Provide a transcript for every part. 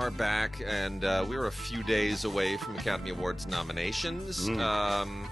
Are back, and uh, we're a few days away from Academy Awards nominations. Mm. Um,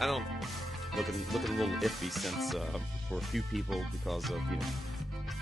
I don't. looking looking a little iffy since uh, for a few people because of you know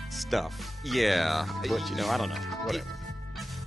stuff. Yeah, But you know, I don't know. Whatever.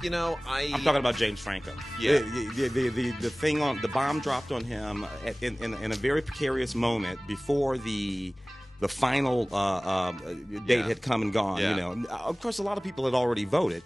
You know, I. I'm talking about James Franco. Yeah. The, the, the, the, thing on the bomb dropped on him at, in, in, in a very precarious moment before the the final uh, um, date Yeah. had come and gone. Yeah. You know, of course, a lot of people had already voted,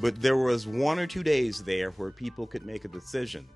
but there was one or two days there where people could make a decision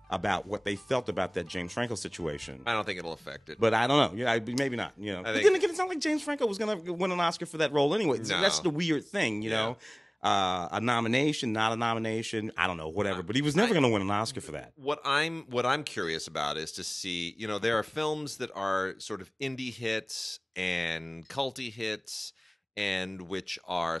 about what they felt about that James Franco situation. I don't think it'll affect it. But I don't know. Yeah, maybe not. You know, but think- then again, it's not like James Franco was going to win an Oscar for that role anyway. No. That's the weird thing, you Yeah. know. Uh, a nomination, not a nomination. I don't know, whatever. But he was never going to win an Oscar for that. what I'm what I'm curious about is to see, you know, there are films that are sort of indie hits and culty hits and which are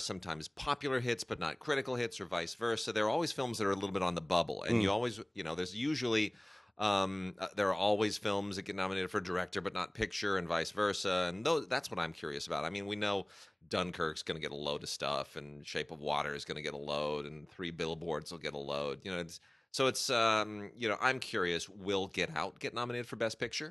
sometimes popular hits but not critical hits or vice versa. There are always films that are a little bit on the bubble and Mm. you always, you know, there's usually um uh, there are always films that get nominated for director but not picture and vice versa and those, that's what i'm curious about i mean we know dunkirk's going to get a load of stuff and shape of water is going to get a load and three billboards will get a load you know it's so it's um you know i'm curious will get out get nominated for best picture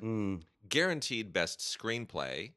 Mm. guaranteed best screenplay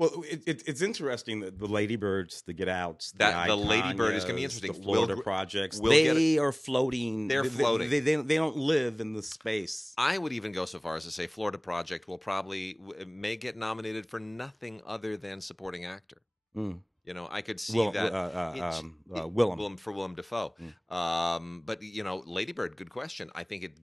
Well, it, it, it's interesting that the Ladybirds, the Get Outs, That- the, the Lady is gonna be Iconias, interesting. The Florida Gr- projects, Will they are floating. They're they, they- floating. They, they, they don't live in the space. i would even go so far as to say florida project will probably may get nominated for nothing other than supporting actor Mm. You know i could see Will, that uh, uh, um, uh, it- Willem. for Willem Dafoe. Mm. Um, but you know, Lady Bird, good question. I think it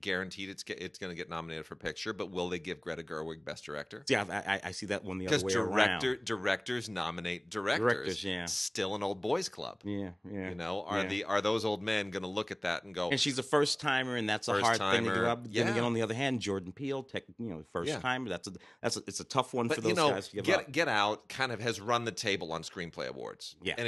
guaranteed it's it's going to get nominated for picture, but will they give Greta Gerwig Best Director? Yeah, I, I, see that one the other way director around. directors nominate directors. Directors, yeah. Still an old boys club. Yeah, yeah. You know, are yeah. the are those old men going to look at that and go? And she's a first timer, and that's a hard thing to give up. Then yeah. again, on the other hand, Jordan Peele, tech, you know, first Yeah. timer. That's a that's a, it's a tough one for those you know, guys to give Get up. Get Out kind of has run the table on screenplay awards. Yeah. and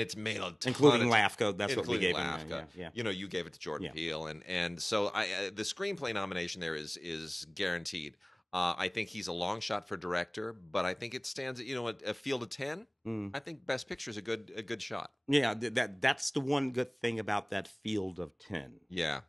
it's made a including of LAFCA. That's what we including gave him. LAFCA. Yeah, yeah. You know, you gave it to Jordan Yeah. Peele, and and so I uh, the screenplay nomination there is is guaranteed. Uh, I think he's a long shot for director, but I think it stands at you know a, a field of ten. Mm. I think Best Picture is a good a good shot. Yeah, th- that that's the one good thing about that field of ten. Yeah,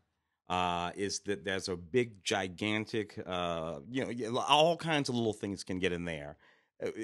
Uh, is that there's a big, gigantic, uh, you know, all kinds of little things can get in there,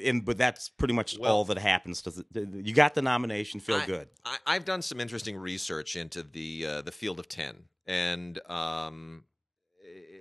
and but that's pretty much Well- all that happens. Does it, you got the nomination? Feel I- good. I, I've done some interesting research into the uh, the field of ten, and um,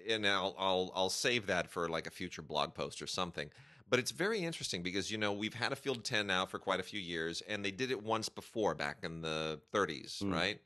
and I'll I'll I'll save that for like a future blog post or something. But it's very interesting because you know we've had a field of ten now for quite a few years, and they did it once before back in the 30s, Mm. right?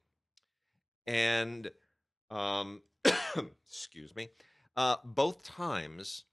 And um, excuse me, uh, both times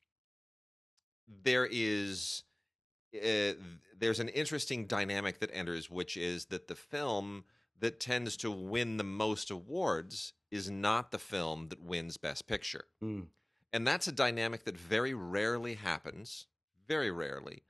there is uh, there's an interesting dynamic that enters, which is that the film that tends to win the most awards is not the film that wins Best Picture. Mm. And that's a dynamic that very rarely happens, very rarely,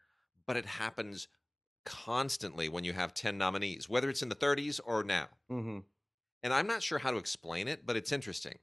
but it happens constantly when you have 10 nominees, whether it's in the 30s or now. hmm And I'm not sure how to explain it, but it's interesting.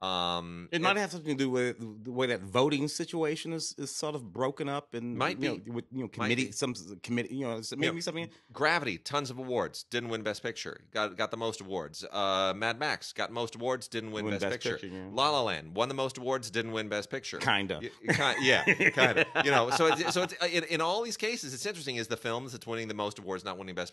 Um, It might have something to do with the way that voting situation is, is sort of broken up and Might you know, be. with you know committee some committee you know maybe something Gravity, tons of awards, didn't win Best Picture. Got got the most awards. Uh, Mad Max got most awards, didn't win, Win Best, Best Picture. Picture, yeah. La La Land won the most awards, didn't win Best Picture. kind of Y- yeah, kind of. You know, so it's, so it's in, in all these cases, it's interesting is the films that's winning the most awards not winning Best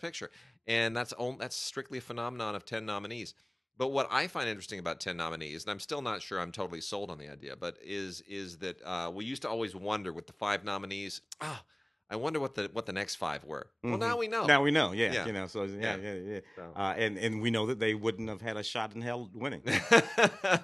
Picture, and that's on, that's strictly a phenomenon of ten nominees. But what I find interesting about ten nominees, and I'm still not sure I'm totally sold on the idea, but is is that uh, we used to always wonder with the five nominees, ah, I wonder what the what the next five were. Well, Mhm. now we know. now we know yeah, Yeah. you know so yeah Yeah. yeah yeah, So. Uh, and and we know that they wouldn't have had a shot in hell winning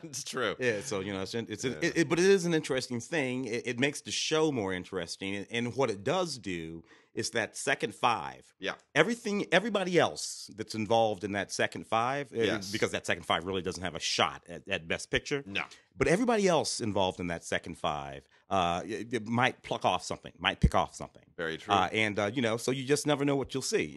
it's true. yeah so you know it's, it's Yeah. it, it- but it is an interesting thing it, it makes the show more interesting and what it does do is that second five Yeah. everything everybody else that's involved in that second five uh, Yes. because that second five really doesn't have a shot at, at best picture No. But everybody else involved in that second five uh, it, it might pluck off something, might pick off something. Very true. Uh, and uh, you know, so you just never know what you'll see,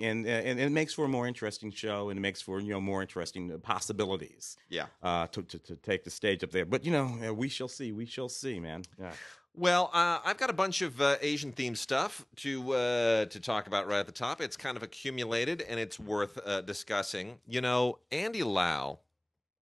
and, and and it makes for a more interesting show, and it makes for you know more interesting uh, possibilities yeah. uh, to, to to take the stage up there. But you know, uh, we shall see, we shall see, man. Yeah. Well, uh, I've got a bunch of uh, Asian themed stuff to uh, to talk about right at the top. It's kind of accumulated, and it's worth uh, discussing. You know, Andy Lau.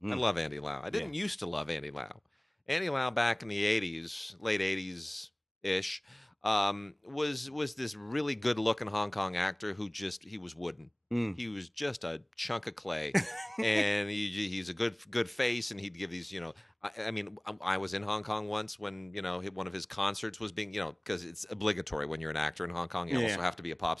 I Mm. love Andy Lau. I didn't used to love Andy Lau. Andy Lau back in the '80s, late '80s ish, um, was was this really good looking Hong Kong actor who just he was wooden. Mm. He was just a chunk of clay, and he, he's a good good face, and he'd give these, you know. I, I mean, I, I was in Hong Kong once when you know one of his concerts was being, you know, because it's obligatory when you're an actor in Hong Kong, you Yeah. also have to be a pop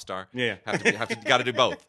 star. Yeah. Have to be, have to got to do both.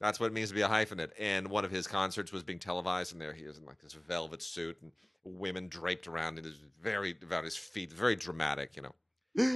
That's what it means to be a hyphenate. And one of his concerts was being televised, and there he is in like this velvet suit and women draped around it, very about his feet, very dramatic, you know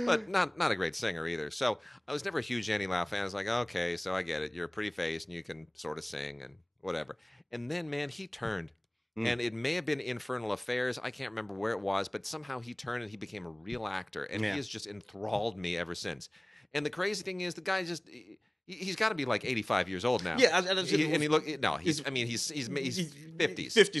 but not not a great singer either. So I was never a huge Andy Lau fan. I was like, okay, so I get it. You're a pretty face and you can sort of sing and whatever. And then, man, he turned. Mm. And it may have been Infernal Affairs. I can't remember where it was, but somehow he turned and he became a real actor. And Yeah. he has just enthralled me ever since. And the crazy thing is, the guy just, he, he's got to be like 85 years old now. Yeah, I- I- He- and he look, no, he's, he's- I mean, he's, he's, he's 50s. 50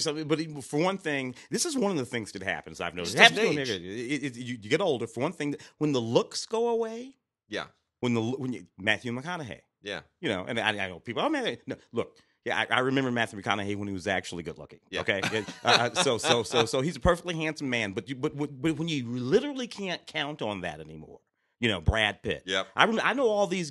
something. But he- for one thing, this is one of the things that happens. I've noticed. It happens it- it- you, you get older. For one thing, when the looks go away, Yeah. when the when you, Matthew McConaughey, Yeah. you know, and I, I know people. Oh man, no, look. Yeah, I, I remember Matthew McConaughey when he was actually good looking. Yeah. Okay, uh, so so so so he's a perfectly handsome man, but you, but but when you literally can't count on that anymore, you know, Brad Pitt. Yep. I rem- I know all these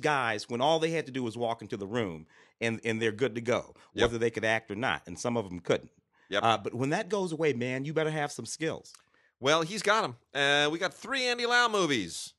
guys when all they had to do was walk into the room and and they're good to go, Yep. whether they could act or not, and some of them couldn't. Yep. Uh, but when that goes away, man, you better have some skills. Well, he's got them. Uh, we got three Andy Lau movies.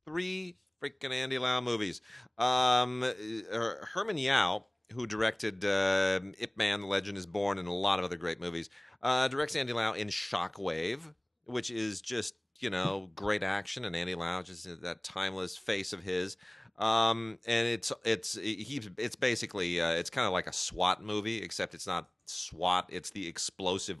Three freaking Andy Lau movies. Um, uh, Herman Yao, who directed uh, Ip Man, The Legend is Born, and a lot of other great movies, uh, directs Andy Lau in Shockwave, which is just, you know, great action. And Andy Lau, just that timeless face of his. Um, and it's it's he's it's basically uh, it's kind of like a SWAT movie, except it's not SWAT. It's the Explosive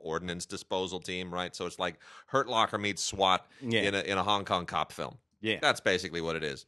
Ordnance Disposal Team, right? So it's like Hurt Locker meets SWAT Yeah. in a in a Hong Kong cop film. Yeah. That's basically what it is.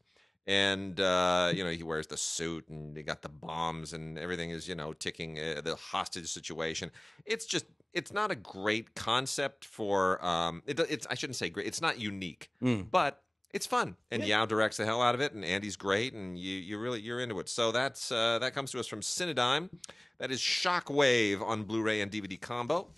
And uh, you know he wears the suit, and they got the bombs, and everything is you know ticking. Uh, the hostage situation. It's just it's not a great concept for um. It, it's I shouldn't say great. It's not unique, Mm. but it's fun. And Yeah. Yao directs the hell out of it, and Andy's great, and you you really you're into it. So that's uh, that comes to us from Cinedigm. That is Shockwave on Blu-ray and DVD combo.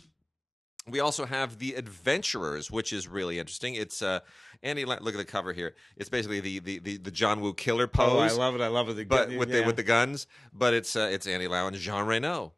We also have The Adventurers, which is really interesting. It's uh, Andy. Look at the cover here. It's basically the the the, the John Woo killer pose Oh, I love it. I love it. The but with yeah. the with the guns. But it's uh, it's Andy Lau and Jean Reno,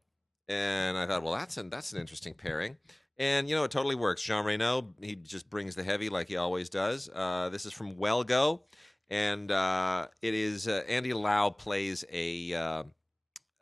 and I thought, well, that's an that's an interesting pairing. And you know, it totally works. Jean Reno, he just brings the heavy like he always does. Uh, this is from Wellgo, and uh, it is uh, Andy Lau plays a. Uh,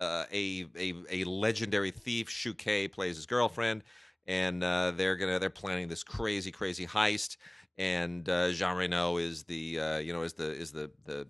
uh, a, a a legendary thief. Shu Qi plays his girlfriend, and uh, they're gonna they're planning this crazy crazy heist. And uh, Jean Reno is the uh, you know is the is the the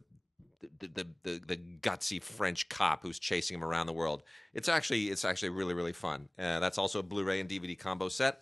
the, the the the gutsy French cop who's chasing him around the world. It's actually it's actually really really fun. Uh, that's also a Blu-ray and DVD combo set.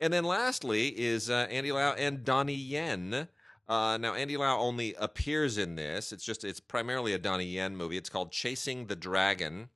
And then lastly is uh, Andy Lau and Donnie Yen. Uh, now Andy Lau only appears in this. It's just it's primarily a Donnie Yen movie. It's called Chasing the Dragon,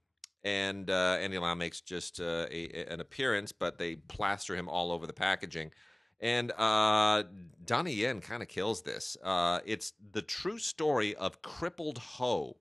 and uh, Andy Lau makes just uh, a, an appearance, but they plaster him all over the packaging. And uh, Donnie Yen kind of kills this. Uh, it's the true story of Crippled Ho,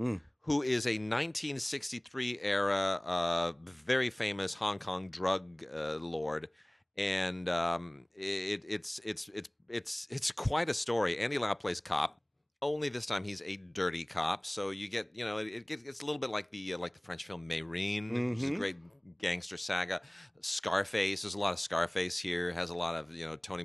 Mm. who is a 1963 era uh, very famous Hong Kong drug uh, lord. And um, it, it's it's it's it's it's quite a story. Andy Lau plays cop. Only this time he's a dirty cop, so you get you know it, gets it's a little bit like the uh, like the French film Mesrine, which is a Mhm. great gangster saga. Scarface, there's a lot of Scarface here. Has a lot of you know Tony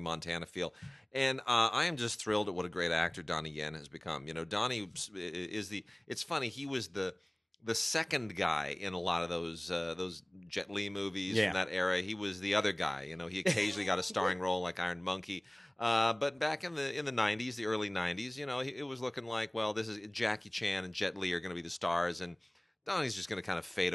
Montana feel, and uh, I am just thrilled at what a great actor Donnie Yen has become. You know, Donnie is the. It's funny he was the the second guy in a lot of those uh, those Jet Li movies Yeah. from that era. He was the other guy. You know, he occasionally got a starring role like Iron Monkey. Uh, but back in the in the '90s, the early '90s, you know, it was looking like, well, this is Jackie Chan and Jet Li are going to be the stars, and Donnie's just going to kind of fade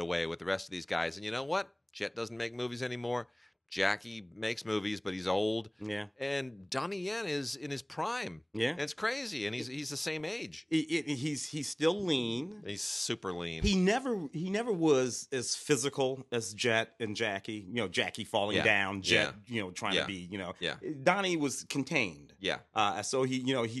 away with the rest of these guys. And you know what? Jet doesn't make movies anymore. Jackie makes movies, but he's old. Yeah. And Donnie Yen is in his prime. Yeah. And it's crazy. And he's he's the same age. He- he- he's he's still lean. He's super lean. He never he never was as physical as Jet and Jackie. You know, Jackie falling Yeah. down, Jet, Yeah. you know, trying Yeah. to be, you know. Yeah. Donnie was contained. yeah. Uh, so he, you know, he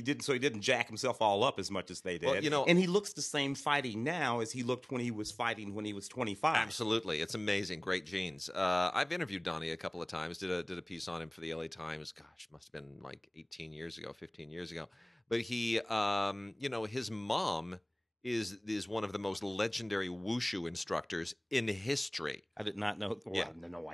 didn't. So he didn't jack himself all up as much as they did. Well, you know- and he looks the same fighting now as he looked when he was fighting when he was twenty five. Absolutely, it's amazing. Great genes. Uh, I've interviewed Donnie a couple of times. Did a did a piece on him for the LA Times. Gosh, must have been like 18 years ago, 15 years ago. But he, um, you know, his mom is is one of the most legendary wushu instructors in history. I did not know. Well, Yeah. no, no, I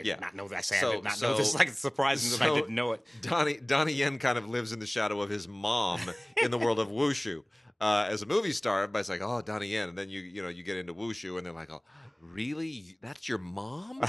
Yeah. did not know that. I say I did not know so- this. Like it's surprising that I didn't know it. Donnie Donnie Yen kind of lives in the shadow of his mom in the world of wushu. Uh, as a movie star, everybody's like, "Oh, Donnie Yen," and then you you know you get into wushu, and they're like, "Oh, really? That's your mom?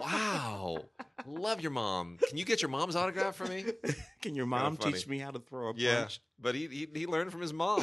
wow, love your mom. Can you get your mom's autograph for me?" Can your kinda mom funny. teach me how to throw a Yeah, punch? but he, he he learned from his mom.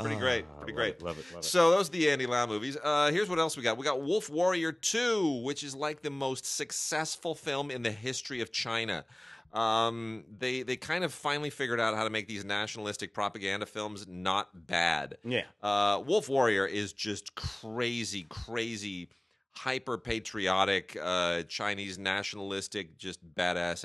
Pretty great, Ah, pretty love great. it, Love it. Love it. So those are the Andy Lau movies. Uh, here's what else we got. We got Wolf Warrior 2, which is like the most successful film in the history of China. Um, they they kind of finally figured out how to make these nationalistic propaganda films not bad. yeah. Uh, Wolf Warrior is just crazy, crazy, hyper patriotic, uh, Chinese nationalistic, just badass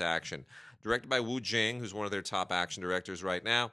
action. Directed by Wu Jing, who's one of their top action directors right now.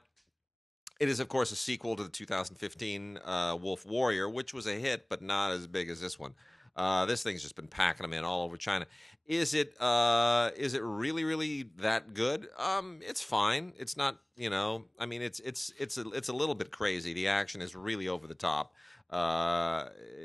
It is, of course, a sequel to the 2015 uh, Wolf Warrior, which was a hit, but not as big as this one. Uh, this thing's just been packing them in all over China. Is it? Uh, is it really, really that good? Um, it's fine. It's not. You know, I mean, it's it's it's a, it's a little bit crazy. The action is really over the top. Uh,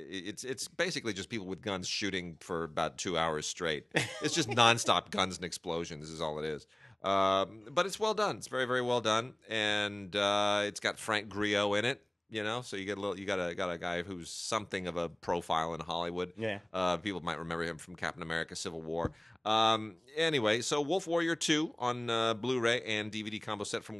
it's it's basically just people with guns shooting for about two hours straight. It's just nonstop guns and explosions. Is all it is. Um, but it's well done. It's very very well done, and uh, it's got Frank Grillo in it. You know, so you get a little. You got a got a guy who's something of a profile in Hollywood. Yeah. Uh, people might remember him from Captain America: Civil War. Um, anyway, so Wolf Warrior Two on uh, Blu-ray and DVD combo set from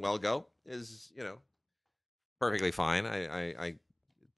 Well Go is you know perfectly fine. I, I, I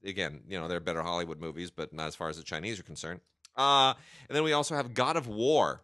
again, you know, they're better Hollywood movies, but not as far as the Chinese are concerned. Uh, and then we also have God of War,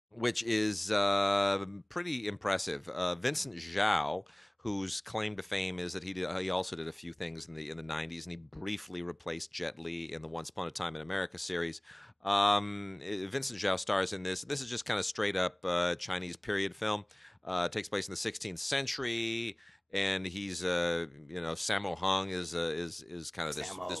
which is uh, pretty impressive. Uh, Vincent Zhao, whose claim to fame is that he did, he also did a few things in the in the '90s, and he briefly replaced Jet Li in the Once Upon a Time in America series. Um, eh, Vincent Zhao stars in this. This is just kind of straight up uh, Chinese period film. Uh, takes place in the 16th century, and he's uh, you know Sammo Hung is uh, is is kind of this this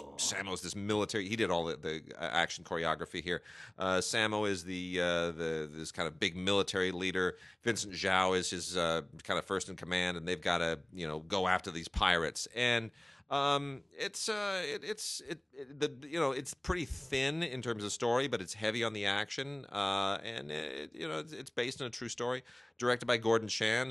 Sammo. Sammo's this military. He did all the, the uh, action choreography here. Uh, Sammo is the uh, the this kind of big military leader. Vincent Zhao is his uh, kind of first in command, and they've got to you know go after these pirates. And um, it's uh, it, it's it, it the you know it's pretty thin in terms of story, but it's heavy on the action. Uh, and it, you know it's, it's based on a true story, directed by Gordon Chan,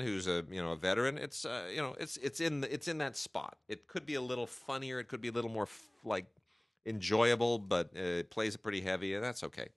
who's a you know a veteran. It's uh, you know it's it's in it's in that spot. It could be a little funnier. It could be a little more f- like enjoyable, but uh, it plays it pretty heavy, and that's okay.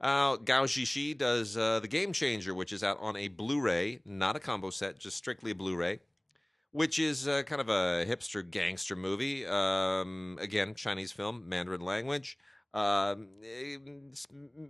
Uh, Gao Xixi does uh, the Game Changer, which is out on a Blu-ray, not a combo set, just strictly a Blu-ray, which is uh, kind of a hipster gangster movie. Um, again, Chinese film, Mandarin language. Um,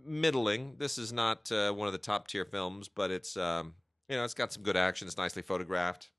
middling. This is not uh, one of the top tier films, but it's um, you know it's got some good action. It's nicely photographed.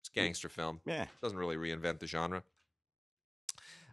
It's a gangster film Yeah. doesn't really reinvent the genre.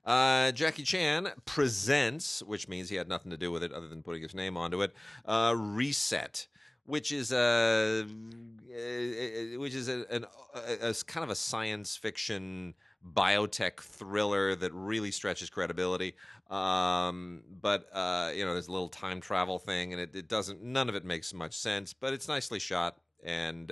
Uh, Jackie Chan presents, which means he had nothing to do with it other than putting his name onto it. Uh, Reset, which is a, uh, which is a, an, a, a kind of a science fiction biotech thriller that really stretches credibility. Um, but uh, you know, there's a little time travel thing, and it, it doesn't. None of it makes much sense, but it's nicely shot. And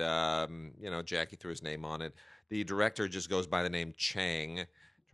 um, you know, Jackie threw his name on it. The director just goes by the name Chang,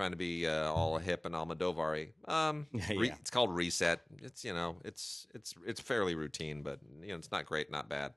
trying to be uh, all hip and Almodovar. Um, re- Yeah. it's called Reset. It's you know, it's it's it's fairly routine, but you know, it's not great, not bad.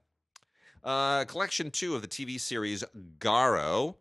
Uh, collection two of the TV series Garo,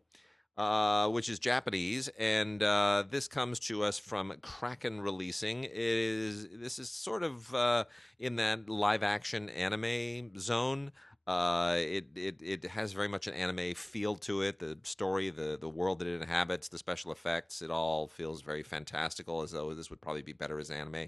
uh, which is Japanese, and uh, this comes to us from Kraken Releasing. It is this is sort of uh, in that live action anime zone. Uh, it, it it has very much an anime feel to it. The story, the the world that it inhabits, the special effects, it all feels very fantastical, as though this would probably be better as anime.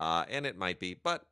Uh, and it might be, but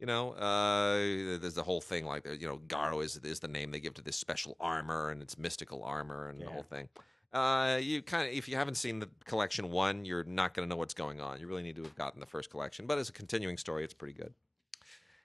You know, uh, there's the whole thing like you know, Garo is is the name they give to this special armor, and it's mystical armor, and the whole thing. Uh, you kind of, if you haven't seen the collection one, you're not going to know what's going on. You really need to have gotten the first collection, but as a continuing story, it's pretty good.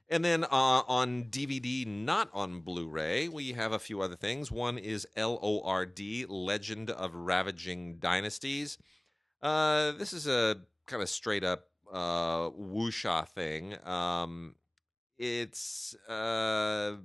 And then uh, on DVD, not on Blu-ray, we have a few other things. One is L.O.R.D. Legend of Ravaging Dynasties. Uh, this is a kind of straight up uh, wuxia thing. Um, it's uh,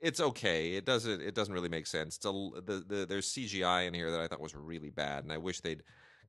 it's okay. It doesn't it doesn't really make sense. A, the, the there's CGI in here that I thought was really bad, and I wish they'd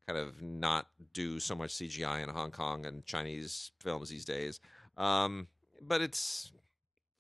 kind of not do so much CGI in Hong Kong and Chinese films these days. Um, but it's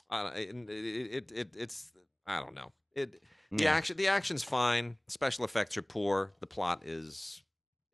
I don't, it, it, it, it it's I don't know. It the Yeah. action the action's fine. Special effects are poor. The plot is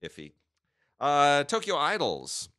iffy. Uh, Tokyo Idols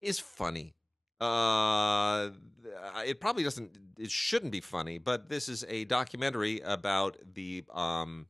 is funny. Uh, it probably doesn't. It shouldn't be funny, but this is a documentary about the um,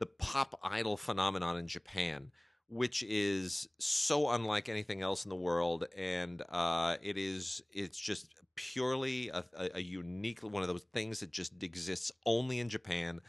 the pop idol phenomenon in Japan, which is so unlike anything else in the world, and uh, it is it's just purely a, a, unique one of those things that just exists only in Japan.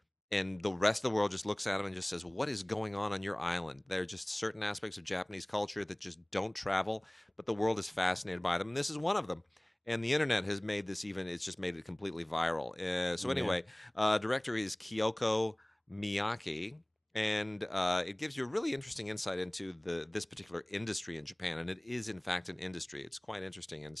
And the rest of the world just looks at them and just says, "What is going on on your island?" There are just certain aspects of Japanese culture that just don't travel, but the world is fascinated by them. And this is one of them. And the internet has made this even; it's just made it completely viral. Uh, so Yeah. anyway, uh, director is Kyoko Miyake, and uh, it gives you a really interesting insight into the this particular industry in Japan, and it is in fact an industry. It's quite interesting, and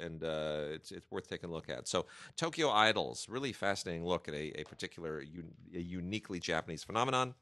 and uh, it's it's worth taking a look at. So Tokyo Idols, really fascinating look at a, a particular un, a uniquely Japanese phenomenon.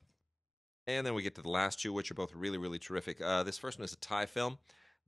And then we get to the last two, which are both really really terrific. Uh, this first one is a Thai film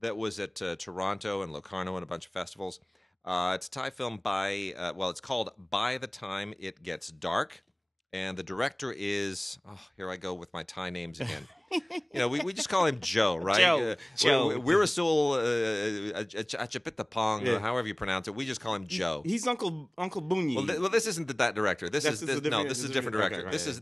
that was at uh, Toronto and Locarno and a bunch of festivals. Uh, it's a Thai film by, uh, well, it's called By the Time It Gets Dark. And the director is, oh, here I go with my Thai names again. you know, we, we just call him Joe, right? Joe, Uh, Joe. We're Wirasul uh, Achapitapong, Yeah. or however you pronounce it. We just call him Joe. He's Uncle Uncle Boonmee. Well, th- well, this isn't that director. This That's is this, no, this is a different director. okay, this right, is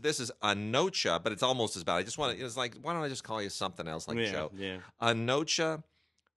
this is Anocha, but it's almost as bad. I just want to. It's like, why don't I just call you something else like yeah, Joe? Yeah. Anocha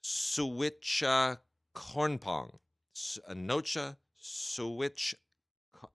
Suwicha Cornpong. S- Anocha Suwich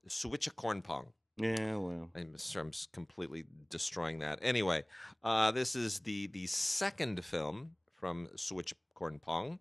Suwichakornpong. Yeah, well. I'm, I'm completely destroying that. Anyway, uh, this is the the second film from Switch Corn Pong,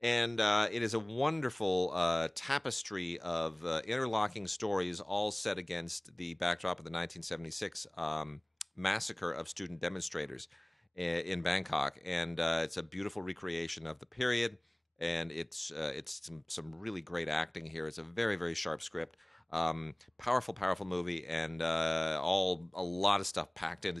and uh, it is a wonderful uh, tapestry of uh, interlocking stories, all set against the backdrop of the 1976 um, massacre of student demonstrators i- in Bangkok, and uh, it's a beautiful recreation of the period. And it's uh, it's some, some really great acting here. It's a very very sharp script. Um, powerful, powerful movie, and uh, all a lot of stuff packed into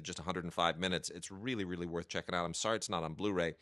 just 105 minutes. It's really, really worth checking out. I'm sorry it's not on Blu-ray,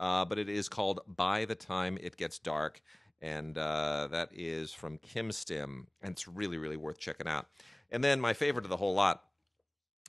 uh, but it is called By the Time It Gets Dark, and uh, that is from KimStim, and it's really, really worth checking out. And then my favorite of the whole lot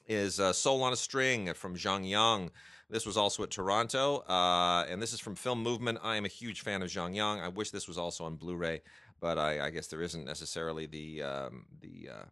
is uh, Soul on a String from Zhang Yang. This was also at Toronto, uh, and this is from Film Movement. I am a huge fan of Zhang Yang. I wish this was also on Blu-ray, but I, I guess there isn't necessarily the um, the uh,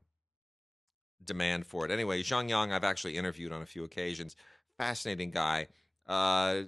demand for it. Anyway, Zhang Yang, I've actually interviewed on a few occasions. Fascinating guy. Uh,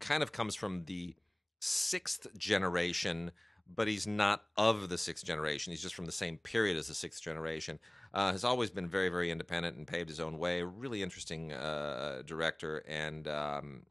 kind of comes from the sixth generation, but he's not of the sixth generation. He's just from the same period as the sixth generation. Uh, has always been very, very independent and paved his own way. Really interesting uh, director and um,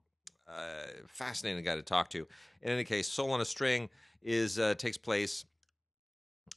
uh, fascinating guy to talk to. In any case, Soul on a String is uh, takes place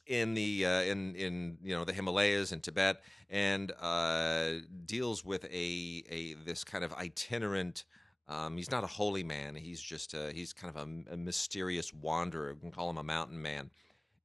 in the uh, in in you know the Himalayas and Tibet and uh, deals with a a this kind of itinerant. Um, he's not a holy man. He's just a, he's kind of a, a mysterious wanderer. We can call him a mountain man.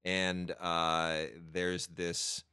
And uh, there's this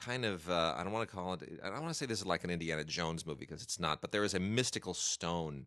kind of uh, I don't want to call it. I don't want to say this is like an Indiana Jones movie because it's not. But there is a mystical stone,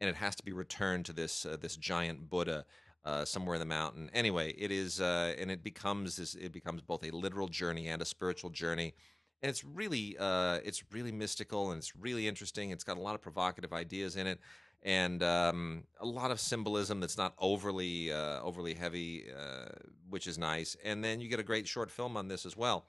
and it has to be returned to this uh, this giant Buddha uh, somewhere in the mountain. Anyway, it is, uh, and it becomes this. It becomes both a literal journey and a spiritual journey, and it's really, uh, it's really mystical and it's really interesting. It's got a lot of provocative ideas in it, and um, a lot of symbolism that's not overly uh, overly heavy, uh, which is nice. And then you get a great short film on this as well.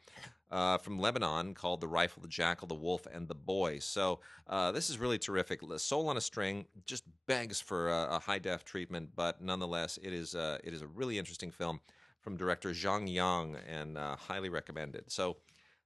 Uh, from Lebanon called The Rifle, the Jackal, the Wolf, and the Boy. So uh, this is really terrific. The Soul on a String just begs for a, a high def treatment, but nonetheless, it is uh, it is a really interesting film from director Zhang Yang and uh, highly recommended. So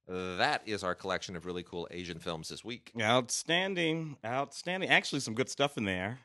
that is our collection of really cool Asian films this week. Outstanding, outstanding. Actually, some good stuff in there.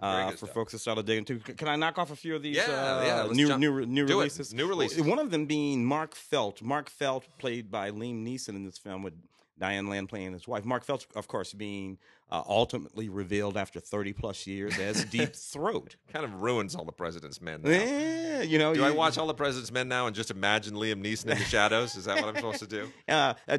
Uh, for stuff. folks that started digging too, can I knock off a few of these? Yeah, uh, yeah, new jump- new new do it. releases. New releases. One of them being Mark Felt. Mark Felt, played by Liam Neeson in this film, with Diane Lane playing his wife. Mark Felt, of course, being uh, ultimately revealed after thirty plus years as Deep Throat. Kind of ruins all the President's Men. Now. yeah, you know. Do I watch all the President's Men now and just imagine Liam Neeson in the shadows? Is that what I'm supposed to do? uh, uh,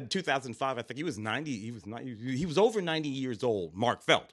2005, I think he was 90. He was 90, he was over 90 years old. Mark Felt.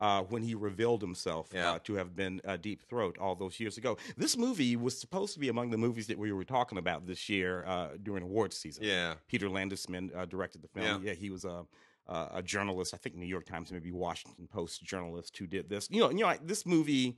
Uh, when he revealed himself Yeah. uh, to have been uh, Deep Throat all those years ago. This movie was supposed to be among the movies that we were talking about this year uh, during awards season. Yeah. Peter Landesman uh, directed the film. Yeah. Yeah, he was a, a a journalist. I think New York Times, maybe Washington Post journalist who did this. You know, you know, I- this movie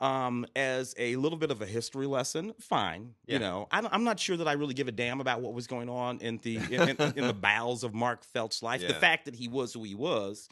um, as a little bit of a history lesson. Fine, Yeah. you know, I I'm not sure that I really give a damn about what was going on in the in, in, in the bowels of Mark Felt's life. The fact that he was who he was.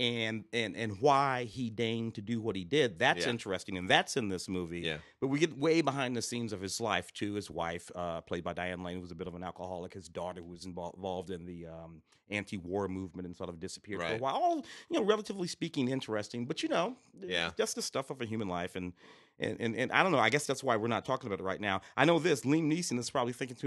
And, and and why he deigned to do what he did that's Yeah. interesting and that's in this movie Yeah. but we get way behind the scenes of his life too. His wife, uh, played by Diane Lane, who was a bit of an alcoholic. His daughter, who was invol- involved in the um, anti-war movement and sort of disappeared for a while. All you know, relatively speaking, interesting. But you know, Yeah. just the stuff of a human life. And, and and and I don't know. I guess that's why we're not talking about it right now. I know this. Liam Neeson is probably thinking to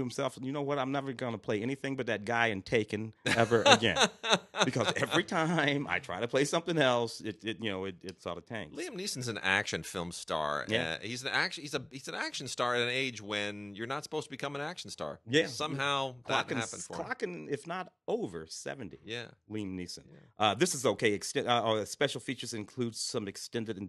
himself, you know what? I'm never going to play anything but that guy in Taken ever again. because every time I try to play something else, it, it you know it, it sort of tanks. Liam Neeson's an action film star. Yeah. Uh, he's an action. He's a he's an action star at an age when you're not supposed to become an action star. Yeah. Somehow that clocking, happened for him. clocking, if not over seventy. Yeah. Liam Neeson. Uh, this is okay. Extend, uh, uh, special features include some extended and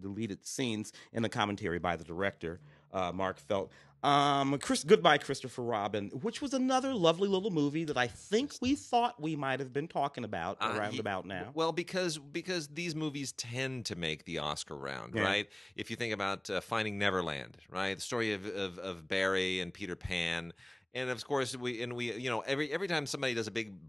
deleted scenes in the commentary by the director, uh, Mark Felt. Um, Chris, Goodbye, Christopher Robin, which was another lovely little movie that I think we thought we might have been talking about Uh, around ye- about now. Well, because because these movies tend to make the Oscar round, Yeah. right? If you think about uh, Finding Neverland, right, the story of, of of Barry and Peter Pan, and of course we and we you know every every time somebody does a big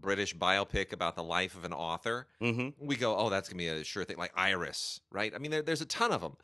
British biopic about the life of an author, hmm we go, oh, that's gonna be a sure thing, like Iris, right? I mean, there, there's a ton of them.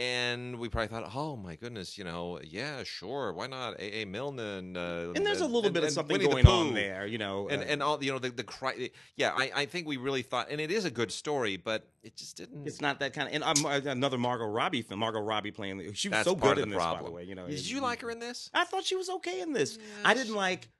And we probably thought, oh my goodness, you know, yeah, sure, why not? A. A. Milne and uh, And there's a little and- bit of something the going on there, you know. and uh, and all you know the the cri- yeah I, I think we really thought and it is a good story but it just didn't it's not that kind of. And um, another Margot Robbie film. Margot Robbie playing. She was that's so good in the this, by the way. You know, did you like her in this I thought she was okay in this. I didn't like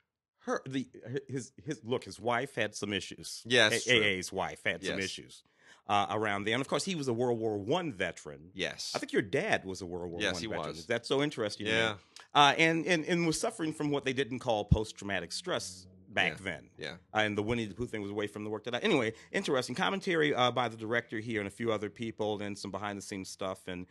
her. The his his look. His wife had some issues. Yes. AA's wife had some issues uh, around there, and of course he was a World War One veteran. yes I think your dad was a World War Yes, One he veteran. was. Is that so interesting? Yeah. Uh, and and and was suffering from what they didn't call post traumatic stress back Yeah. then. yeah Uh, and the Winnie the Pooh thing was away from the work that I. Anyway, interesting commentary uh, by the director here and a few other people, and some behind the scenes stuff. And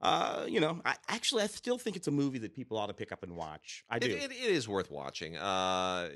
uh, you know, I actually I still think it's a movie that people ought to pick up and watch. I do. it, it, it is worth watching uh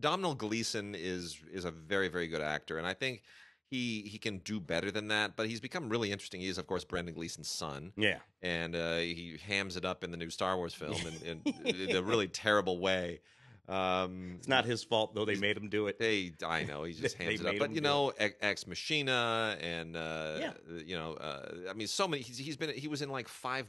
Domhnall Gleeson is is a very very good actor and I think he he can do better than that but he's become really interesting he is of course Brendan Gleeson's son yeah. and uh, he hams it up in the new Star Wars film in, in, in a really terrible way um It's not his fault though. They made him do it. They, I know, he just hands it up. But you know, Ex- Machina, and uh, Yeah. you know, uh, I mean, so many. He's, he's been, he was in like five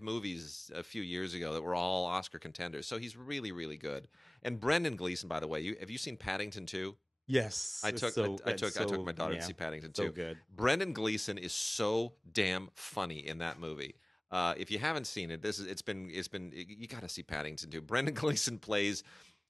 movies a few years ago that were all Oscar contenders. So he's really, really good. And Brendan Gleeson, by the way, you have you seen Paddington two? Yes, I took, so- I, I took, I took my daughter yeah, to see Paddington So good. Brendan Gleeson is so damn funny in that movie. Uh, if you haven't seen it, this is it's been it's been you got to see Paddington too. Brendan Gleeson plays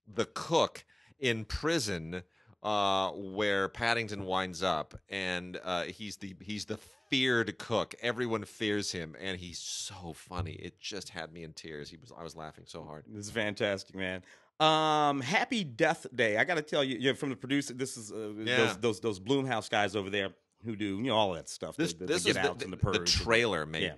the cook in prison uh, where Paddington winds up, and uh, he's the he's the feared cook. Everyone fears him, and he's so funny. It just had me in tears. He was I was laughing so hard. This is fantastic, man. Um, Happy Death Day. I got to tell you, you know, from the producer, this is uh, Yeah. those those those Blumhouse guys over there who do you know all that stuff. This the, the, this the Get the, the the, and- trailer made yeah.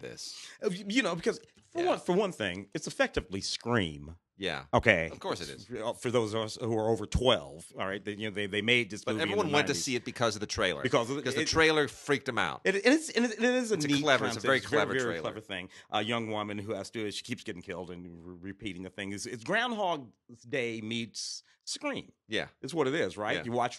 this. You know, because for Yeah. one for one thing, it's effectively Scream. Yeah. Okay, Of course it is. For, uh, for those of us who are over twelve, all right, they, you know they, they made this. But everyone went to see it because of the trailer. Because of the- because the it- trailer freaked them out. It, it is. It is, it is a It's a clever- it's a very It's clever very, trailer. clever thing. A young woman who has to. She keeps getting killed and re- repeating the thing. It's, it's Groundhog Day meets Scream. yeah. It's what it is, right? Yeah. You watch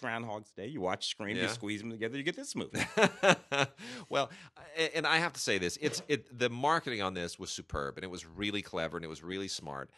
Groundhog's Day. You watch Scream. You squeeze them together. You get this movie. well, and I have to say this: it's it. The marketing on this was superb, and it was really clever, and it was really smart,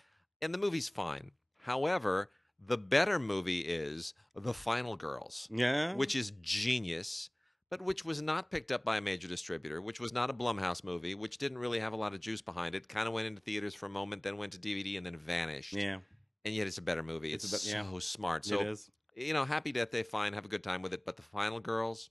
and the movie's fine. However, the better movie is The Final Girls, yeah. which is genius. But which was not picked up by a major distributor, which was not a Blumhouse movie, which didn't really have a lot of juice behind it. Kind of went into theaters for a moment, then went to DVD, and then vanished. Yeah. And yet, it's a better movie. It's, It's a so yeah. smart. So is. you know, Happy Death Day, fine, have a good time with it. But The Final Girls,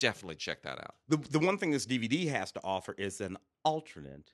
definitely check that out. The the one thing this DVD has to offer is an alternate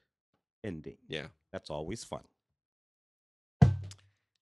ending. Yeah. That's always fun.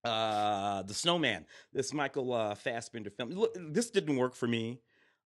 Uh, the Snowman, this Michael uh, Fassbender film. Look, this didn't work for me,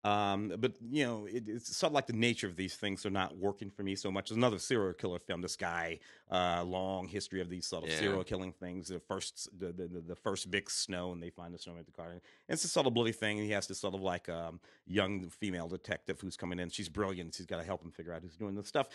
um, but you know, it, it's sort of like the nature of these things are not working for me so much. It's another serial killer film. This guy, uh, long history of these sort of Yeah. serial killing things. The first, the, the the- first big snow, and they find the snowman at the car. And it's a sort of bloody thing. And he has this sort of like um, young female detective who's coming in. She's brilliant. She's got to help him figure out who's doing this stuff.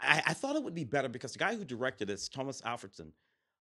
I, I thought it would be better because the guy who directed it, Tomas Alfredson,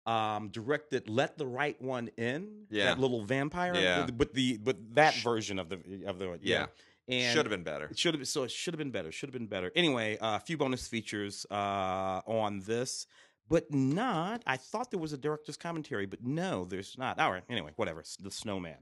um, directed "Let the Right One In." Yeah. that little vampire. Yeah. but- the but that version of the of the Yeah. And Should have been better. should have so it should have been better. Should have been better. Anyway, uh, a few bonus features uh, on this, but not. I thought there was a director's commentary, but no, there's not. All right. Anyway, whatever. The Snowman.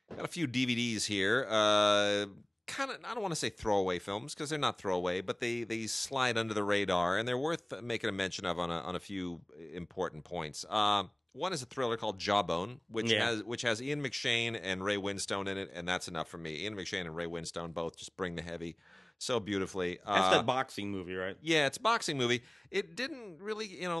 Got a few DVDs here. Uh, kind of, I don't want to say throwaway films because they're not throwaway, but they they slide under the radar and they're worth making a mention of on a on a few important points. Um, one is a thriller called Jawbone, which Yeah. has which has Ian McShane and Ray Winstone in it, and that's enough for me. Ian McShane and Ray Winstone both just bring the heavy so beautifully. That's Uh, that boxing movie, right? Yeah, it's a boxing movie. It didn't really, you know,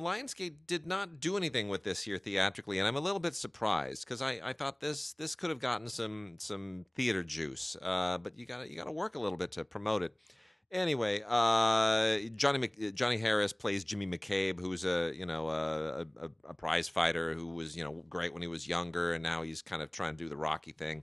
Lionsgate did not do anything with this here theatrically, and I'm a little bit surprised because I, I thought this this could have gotten some some theater juice, uh, but you got you got to work a little bit to promote it. Anyway, uh, Johnny Mc, Johnny Harris plays Jimmy McCabe, who's a you know a, a, a prize fighter who was you know great when he was younger, and now he's kind of trying to do the Rocky thing,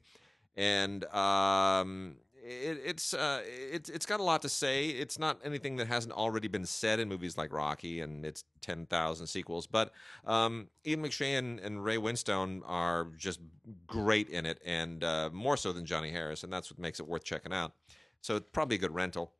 and um, it, it's uh, it's it's got a lot to say. It's not anything that hasn't already been said in movies like Rocky and its ten thousand sequels. But um, Ian McShane and Ray Winstone are just great in it, and uh, more so than Johnny Harris, and that's what makes it worth checking out. So it's probably a good rental.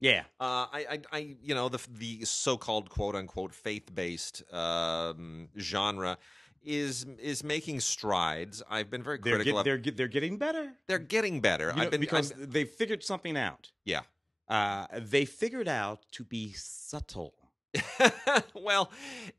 Yeah. Uh, I, I, I, you know, the the so-called quote unquote faith-based um, genre is is making strides. I've been very They're, critical. get, of, they're get- they're getting better. they're getting better. You know, I've been because I'm- they figured something out. yeah. Uh, they figured out to be subtle. well,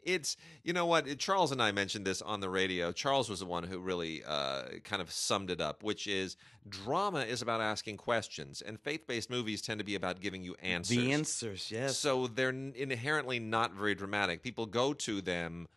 it's you know what Charles and I mentioned this on the radio. Charles was the one who really uh, kind of summed it up, which is drama is about asking questions, and faith-based movies tend to be about giving you answers. The answers, yes. So they're inherently not very dramatic. People go to them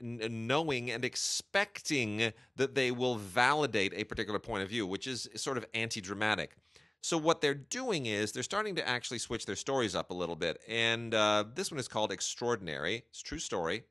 knowing and expecting that they will validate a particular point of view, which is sort of anti-dramatic. So what they're doing is they're starting to actually switch their stories up a little bit, and uh, this one is called Extraordinary. It's true story.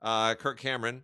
Uh, Kirk Cameron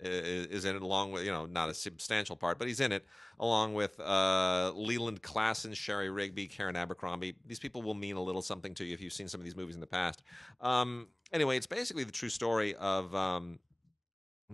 is in it along with you know not a substantial part, but he's in it along with uh, Leland Klassen, Shari Rigby, Karen Abercrombie. These people will mean a little something to you if you've seen some of these movies in the past. Um, anyway, it's basically the true story of. Um,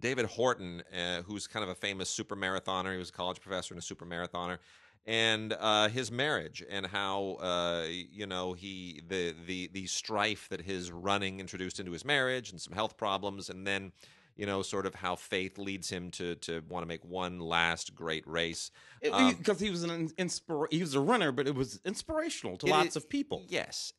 David Horton, uh, who's kind of a famous super marathoner. He was a college professor and a super marathoner, and uh, his marriage and how uh, you know he the the the strife that his running introduced into his marriage and some health problems, and then you know sort of how faith leads him to to want to make one last great race. Um, because he was an inspir- he was a runner, but it was inspirational to It lots of people, Yes,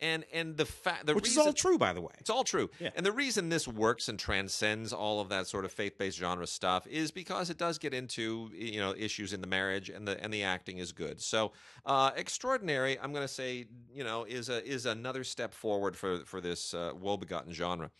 and and the fact the which reason, is all true, by the way. It's all true. Yeah. And the reason this works and transcends all of that sort of faith-based genre stuff is because it does get into you know issues in the marriage and the and the acting is good. So, uh, extraordinary, I'm going to say, you know, is a is another step forward for for this uh, woe-begotten genre.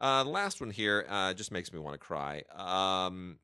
Uh, the last one here uh, just makes me want to cry. Um,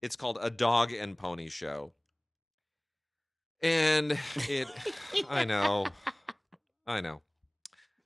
it's called A Dog and Pony Show. And it, I know, I know.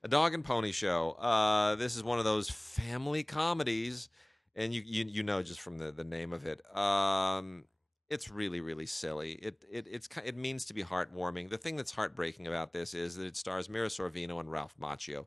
A Dog and Pony Show. Uh, this is one of those family comedies, and you you you know just from the the name of it. Um, it's really really silly. It it it's it means to be heartwarming. The thing that's heartbreaking about this is that it stars Mira Sorvino and Ralph Macchio.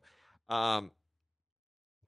Um,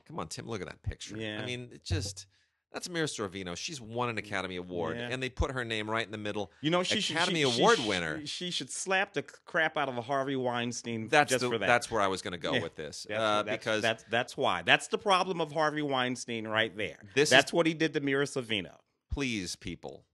come on, Tim, look at that picture. Yeah. I mean, it just that's Mira Sorvino. She's won an Academy Award, Yeah. and they put her name right in the middle. You know, she should- Academy she, she Award sh- winner. She should slap the crap out of a Harvey Weinstein That's just the, for that. that's where I was going to go Yeah. with this That's, uh, that's- because that's that's why. That's the problem of Harvey Weinstein right there. This is- that's what he did to Mira Sorvino. please, people,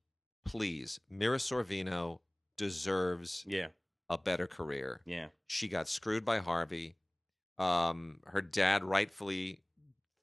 please, Mira Sorvino deserves Yeah, a better career. yeah. She got screwed by Harvey. Um, her dad rightfully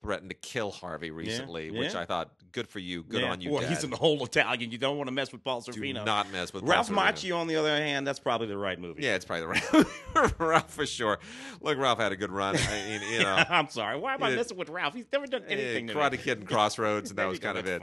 threatened to kill Harvey recently, which yeah. I thought, good for you, good yeah. on you, Well, Dad. he's an old Italian. You don't want to mess with Paul Sorvino. Do not mess with Paul Ralph. Macchio, on the other hand, that's probably the right movie. Yeah, it's probably the right Ralph for sure. Look, Ralph had a good run. I mean, you know, I'm sorry. Why am I Yeah. messing with Ralph? He's never done anything. To Karate me. Kid and Crossroads, and that was kind of it.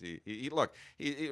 He- he- he- look,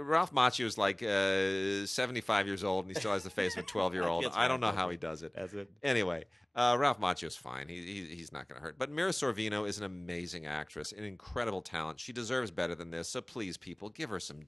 Ralph Macchio is like uh, 75 years old, and he still has the face of a 12 year old. I don't know how he does it. That's it. Anyway, uh, Ralph Macchio's fine. He, he, he's not going to hurt. But Mira Sorvino is an amazing actress, an incredible talent. She deserves better than this. So please, people, give her some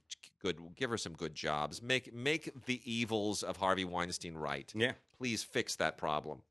good, give her some good jobs. Make make the evils of Harvey Weinstein right. Yeah. Please fix that problem.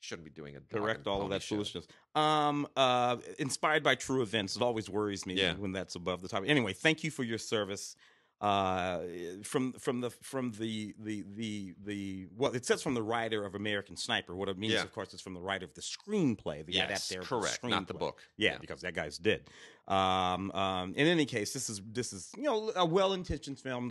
Shouldn't be doing a dog correct all of that show. foolishness. Um, uh, inspired by true events. It always worries me Yeah. when that's above the top. Anyway, thank you for your service. Uh, from from the from the the the the well, it says from the writer of American Sniper. What it means, Yeah. of course, is from the writer of the screenplay, the Yes, correct, not the book. Yeah, because that guy's dead. Um, um, in any case, this is this is you know a well-intentioned film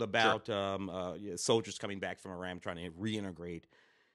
about um, uh, soldiers coming back from Iran trying to reintegrate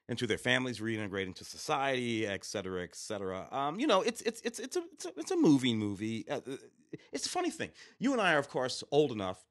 into their families, reintegrate into society, et cetera, et cetera. Um, you know, it's it's it's it's a it's a, it's a moving movie. Uh, uh, it's a funny thing. You and I are, of course, old enough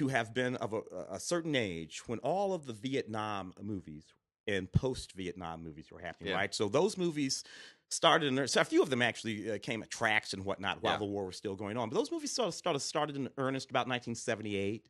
to have been of a, a certain age when all of the Vietnam movies and post-Vietnam movies were happening, Yeah. right? So those movies started in so a few of them actually uh, came at tracks and whatnot while Yeah. the war was still going on. But those movies sort of started started in earnest about 1978.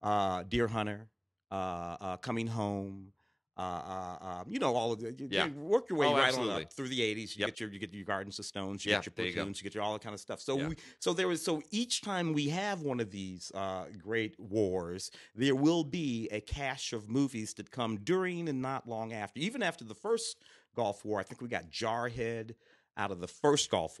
Uh, Deer Hunter, uh, uh, Coming Home. Uh, uh, um, you know all of the you, Yeah. you work your way Oh, right absolutely. on up through the 80s. You Yep. get your you get your Gardens of Stones, you Yeah, get your there you you, get your all that kind of stuff. So Yeah. we so there was so each time we have one of these uh, great wars, there will be a cache of movies that come during and not long after. Even after the first Gulf War, I think we got Jarhead out of the first Gulf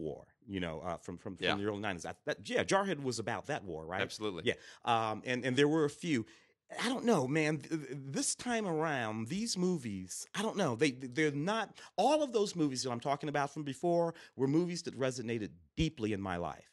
War. You know, uh, from from, from Yeah. the early nineties. That yeah, Jarhead was about that war, right? Absolutely. Yeah, um, and and there were a few. I don't know, man. Th- th- This time around, these movies, I don't know. They they're not all of those movies that I'm talking about from before were movies that resonated deeply in my life.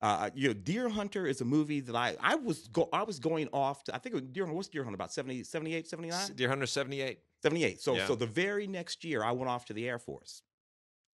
Uh, you know, Deer Hunter is a movie that I I was go, I was going off to. I think it was Deer Hunter. What's Deer Hunter about 70, 78, 79? Deer Hunter 78. 78. So Yeah. so the very next year I went off to the Air Force,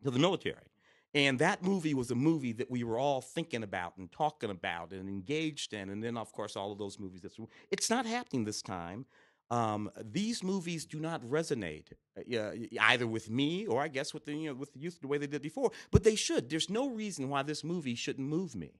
to the military. And that movie was a movie that we were all thinking about and talking about and engaged in. And then, of course, all of those movies. That's, it's not happening this time. Um, these movies do not resonate uh, either with me or I guess with the you know with the youth the way they did before. But they should. There's no reason why this movie shouldn't move me.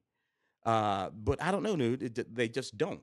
Uh, but I don't know, dude. It, they just don't.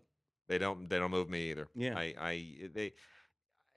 They don't they don't move me either. Yeah. I I they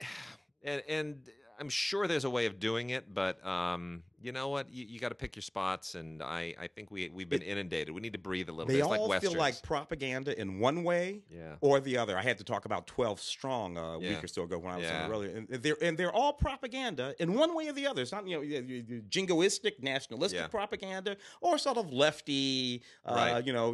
and and I'm sure there's a way of doing it, but um, you know what? You, you got to pick your spots, and I, I think we we've been inundated. We need to breathe a little They bit. It's all like feel like propaganda in one way yeah, or the other. I had to talk about Twelve Strong a Yeah. week or so ago when I was Yeah. on earlier, and they're and they're all propaganda in one way or the other. It's not you know jingoistic, nationalistic propaganda, or sort of lefty, uh, Right. you know,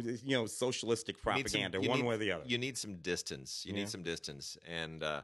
you know, socialistic some- propaganda, you one need- way or the other. You need some distance. You need some distance, and uh,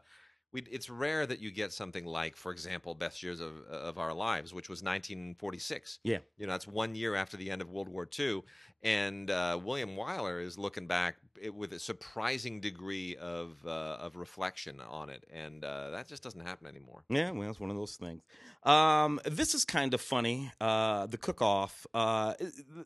we. It's rare that you get something like, for example, Best Years of of Our Lives, which was 1946. Yeah. you know, that's one year after the end of World War II, and uh, William Wyler is looking back with a surprising degree of uh, of reflection on it, and uh, that just doesn't happen anymore. Yeah, well, it's one of those things. Um, this is kind of funny. Uh, the Cook Off. Uh,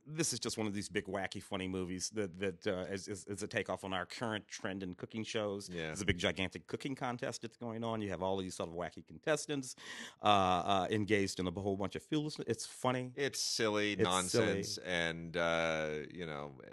this is just one of these big, wacky, funny movies that that uh, is, is, is a takeoff on our current trend in cooking shows. Yeah. There's a big, gigantic cooking contest that's going on. You have all these sort of wacky contestants uh, uh, engaged in a whole bunch of foolishness. It's funny. It's silly It's nonsense, and uh, you know, uh,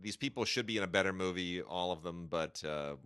these people should be in a better movie, all of them. But uh,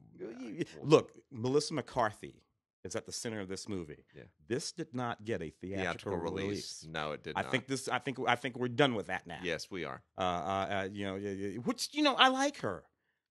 Look, Melissa McCarthy is at the center of this movie. Yeah. This did not get a theatrical, Theatrical release. release. No, it did I not. think this. I think. I think we're done with that now. Yes, we are. Uh, uh, uh, you know, yeah, yeah, which you know, I like her,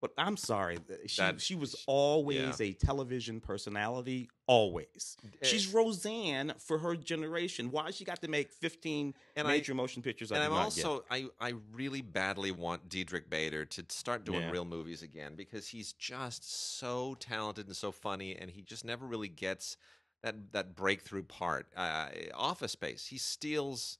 but I'm sorry, she That- she was always a television personality. Always, she's Eh, Roseanne for her generation. Why she got to make 15 and I major motion pictures? I and I'm not also I I really badly want Diedrich Bader to start doing Yeah. real movies again because he's just so talented and so funny, and he just never really gets that that breakthrough part. Uh, office Space, he steals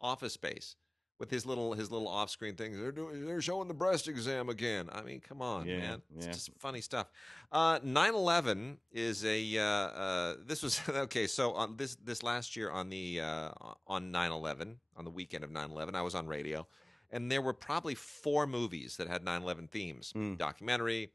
Office Space with his little his little off screen things. They're doing they're showing the breast exam again. I mean, come on, Yeah, man, it's yeah. just funny stuff. Uh, 9/11 is a uh, uh, this was okay. So on this this last year on the uh, on 9/11 on the weekend of 9/11, I was on radio, and there were probably four movies that had 9/11 themes. Mm. Documentary,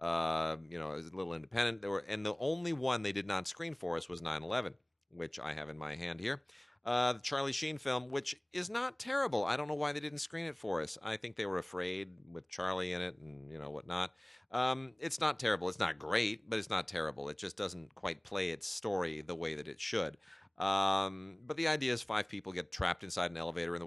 uh, you know, it was a little independent. There were, and the only one they did not screen for us was 9/11, which I have in my hand here. Uh, the Charlie Sheen film, which is not terrible. I don't know why they didn't screen it for us. I think they were afraid with Charlie in it and you know whatnot. Um, it's not terrible. It's not great, but it's not terrible. It just doesn't quite play its story the way that it should. Um, but the idea is five people get trapped inside an elevator in the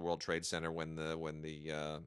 World Trade Center when the when the uh,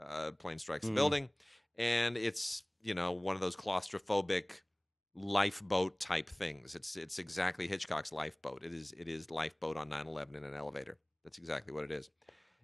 uh, plane strikes the Mm. building, and it's you know one of those claustrophobic lifeboat type things. It's it's exactly Hitchcock's lifeboat. It is it is lifeboat on 9/11 in an elevator. That's exactly what it is.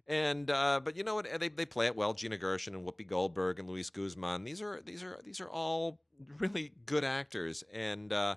And uh, but you know what? They they play it well. Gina Gershon and Whoopi Goldberg and Luis Guzman. These are these are these are all really good actors. And uh,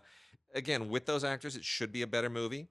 again, with those actors, it should be a better movie.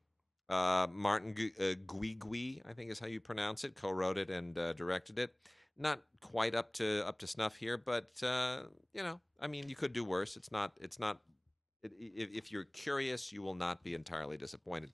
Uh, Martin uh, Guigui, I think is how you pronounce it, co-wrote it and uh, directed it. Not quite up to up to snuff here, but uh, you know, I mean, you could do worse. It's not. It's not. If you're curious, you will not be entirely disappointed.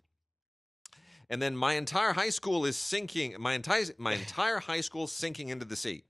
And then my entire high school is sinking. My entire my entire high school sinking into the sea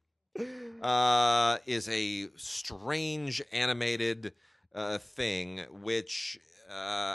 uh, is a strange animated uh, thing, which uh,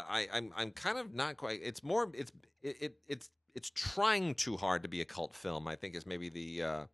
I, I'm I'm kind of not quite. It's more it's it, it it's it's trying too hard to be a cult film. I think is maybe the uh,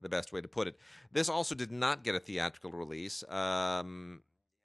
the best way to put it. This also did not get a theatrical release. Um,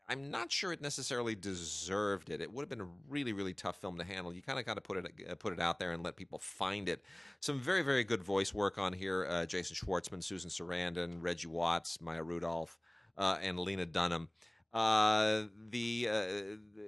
I'm not sure it necessarily deserved it. It would have been a really, really tough film to handle. You kind of got to put it uh, put it out there and let people find it. Some very, very good voice work on here: uh, Jason Schwartzman, Susan Sarandon, Reggie Watts, Maya Rudolph, uh, and Lena Dunham. Uh, the uh,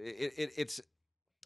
it, it, it's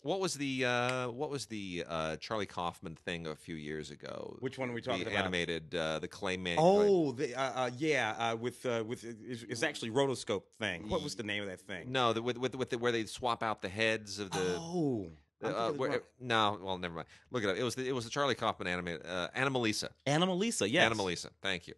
what was the uh, what was the uh, Charlie Kaufman thing a few years ago? Which one are we talking the about? animated, uh, the clayman. Oh, the, uh, uh, yeah, uh, with uh, with it's, it's actually rotoscope thing. What was the name of that thing? no, the, with with with the, where they swap out the heads of the. oh, Uh, where, no, well, never mind. Look it up. It was the, it was the Charlie Kaufman animated uh, Anomalisa. Anomalisa, yes, Anomalisa. Thank you.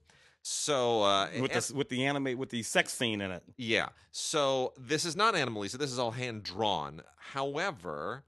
So uh, with the with the anime with the sex scene in it. yeah. So this is not Anomalisa. This is all hand drawn. However,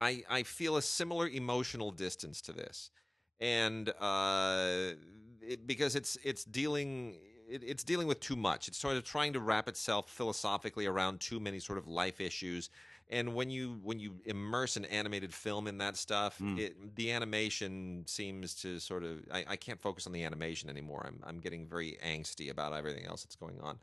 I I feel a similar emotional distance to this, and uh, it, because it's it's dealing. It, it's dealing with too much. It's sort of trying to wrap itself philosophically around too many sort of life issues, and when you when you immerse an animated film in that stuff, Mm. it, the animation seems to sort of I, I can't focus on the animation anymore. I'm I'm getting very angsty about everything else that's going on.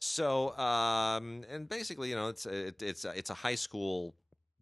So um, and basically, you know, it's it, it's a, it's a high school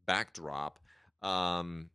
backdrop, um,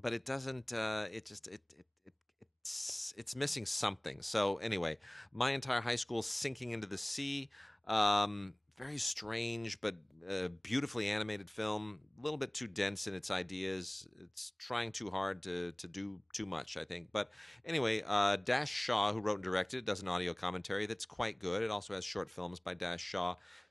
but it doesn't. Uh, it just it, it it it's it's missing something. So anyway, my entire high school sinking into the sea. Um, very strange, but uh, beautifully animated film. A little bit too dense in its ideas. It's trying too hard to to do too much, I think. But anyway, uh, Dash Shaw, who wrote and directed, does an audio commentary that's quite good. It also has short films by Dash Shaw,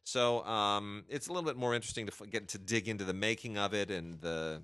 so um, it's a little bit more interesting to f- get to dig into the making of it and the.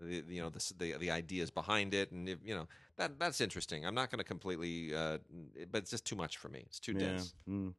The, you know the, the the ideas behind it and if, you know that that's interesting. I'm not going to completely, uh, but it's just too much for me. It's too Yeah. dense. Mm.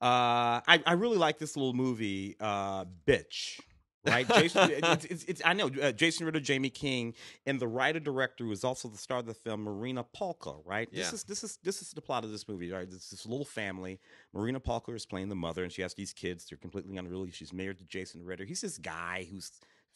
Uh, I I really like this little movie, uh, Bitch. Right, Jason. it's, it's, it's, I know uh, Jason Ritter, Jaime King, and the writer director who is also the star of the film, Marianna Palka. Right. This is this is this is the plot of this movie. Right. It's this little family. Marianna Palka is playing the mother, and she has these kids. They're completely unruly. She's married to Jason Ritter. He's this guy who's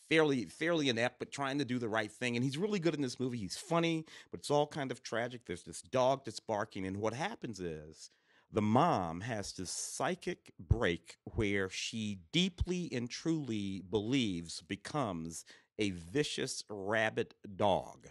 fairly fairly inept, but trying to do the right thing. And he's really good in this movie. He's funny, but it's all kind of tragic. There's this dog that's barking, and what happens is the mom has this psychic break where she deeply and truly believes becomes a vicious rabid dog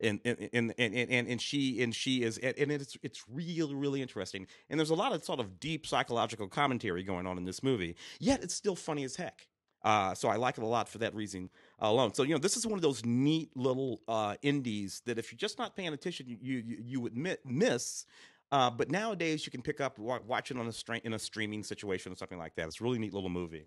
and and and and and, and she and she is and it's it's really really interesting and there's a lot of sort of deep psychological commentary going on in this movie yet it's still funny as heck uh, so I like it a lot for that reason alone. So you know, this is one of those neat little uh, indies that if you're just not paying attention, you you, you would miss. Uh, but nowadays, you can pick up wa- watch it on a stra- in a streaming situation or something like that. It's a really neat little movie.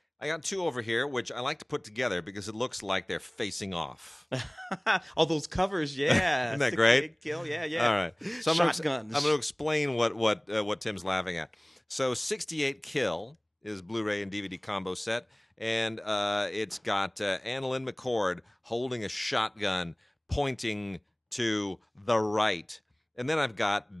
I got two over here, which I like to put together because it looks like they're facing off. All those covers, yeah. Isn't that great? 68 Kill, yeah, yeah. All right. So I'm gonna. I'm going to explain what what uh, what Tim's laughing at. So 68 Kill is Blu-ray and DVD combo set, and uh, it's got uh, AnnaLynne McCord holding a shotgun, pointing to the right, and then I've got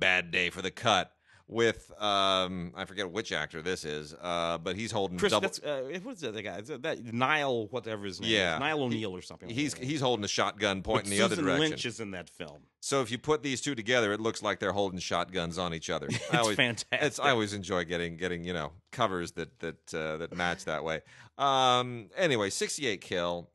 Bad Day for the Cut with um, I forget which actor this is, uh, but he's holding Chris, double. that's uh, what's the other guy? That, that Niall, whatever his name Yeah. is, Niall O'Neill or something. like He's that. he's holding a shotgun, pointing the other Susan direction. Lynch is in that film. So if you put these two together, it looks like they're holding shotguns on each other. I It's always, fantastic. It's, I always enjoy getting getting you know covers that that uh, that match that way. Um, anyway, 68 kill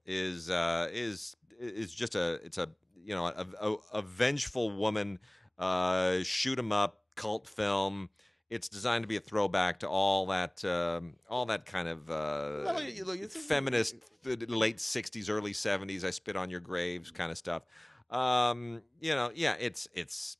is uh, is is just a it's a you know a, a, a vengeful woman uh, shoot 'em up cult film. It's designed to be a throwback to all that um, all that kind of uh, Well, look, feminist th- late 60s early 70s i spit on your graves kind of stuff um you know yeah it's it's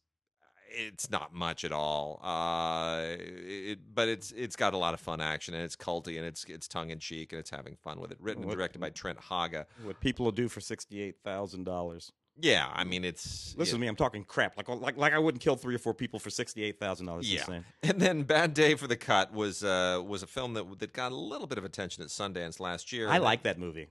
it's not much at all uh it, but it's it's got a lot of fun action and it's culty and it's it's tongue in cheek and it's having fun with it written and directed by Trent Haaga What people will do for sixty-eight thousand dollars. Yeah i mean it's Listen to me, I'm talking crap. Like like like I wouldn't kill three or four people for sixty-eight thousand dollars. Yeah. And then Bad Day for the Cut was uh, was a film that that got a little bit of attention at Sundance last year. I like that movie.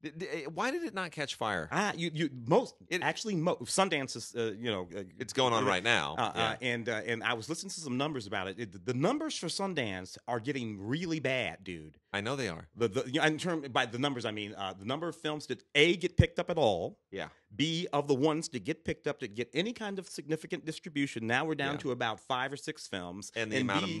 D- Why did it not catch fire? Ah, you you most It- actually mo- Sundance is uh, you know uh, It's going on right now. Uh, Yeah. uh, and uh, and I was listening to some numbers about it. it. The numbers for Sundance are getting really bad, dude. I know they are. The, the you know, in term by the numbers, I mean uh, the number of films that a get picked up at all. Yeah. B of the ones that get picked up that get any kind of significant distribution. Now we're down Yeah. to about five or six films, And the amount B, of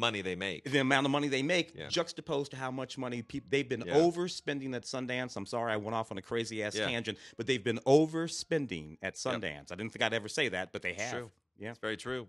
money they make. the amount of money they make Yeah. juxtaposed to how much money people they've been Yeah. overspending at Sundance. I'm sorry I went off on a crazy ass tangent, but they've been overspending at Sundance. I didn't think I'd ever say that, but they have. True. Yeah. It's very true.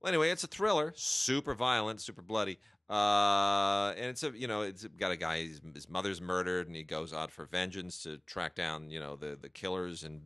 Well, anyway, it's a thriller, super violent, super bloody, uh, and it's a you know it's got a guy his, his mother's murdered, and he goes out for vengeance to track down you know the the killers in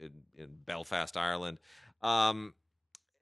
in, in Belfast, Ireland. Um,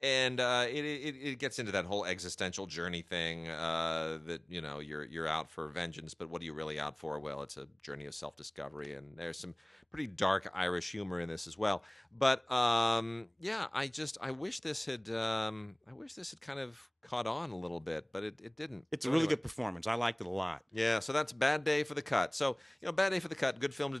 and uh, it, it it gets into that whole existential journey thing uh, that you know you're you're out for vengeance, but what are you really out for? Well, it's a journey of self discovery, and there's some pretty dark Irish humor in this as well. But um, yeah, I just I wish this had um, I wish this had kind of caught on a little bit, but it, it didn't. It's So a really anyway. good performance. I liked it a lot. Yeah, so that's Bad Day for the Cut. So you know, Bad Day for the Cut, good film to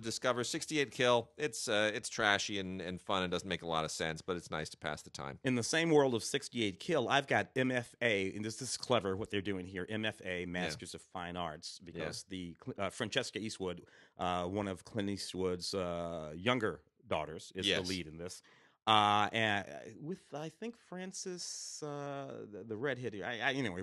discover. 68 kill. It's uh, it's trashy and, and fun and doesn't make a lot of sense, but it's nice to pass the time. In the same world of 68 Kill, I've got MFA, and this, this is clever what they're doing here MFA, Masters of Fine Arts, because the uh, Francesca Eastwood, uh, one of Clint Eastwood's uh, younger daughters, is Yes. the lead in this. Uh, and uh, with I think Francis, uh, the, the redhead here. I, I, anyway,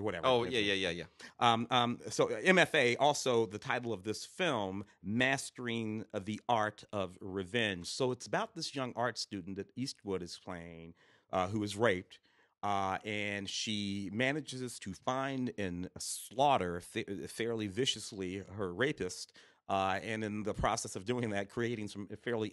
whatever. Oh yeah, yeah, yeah, yeah. Um, um, so uh, MFA, also the title of this film, Mastering the Art of Revenge. So it's about this young art student that Eastwood is playing, uh, who is raped. Uh, and she manages to find and slaughter fa- fairly viciously her rapist. Uh, and in the process of doing that, creating some fairly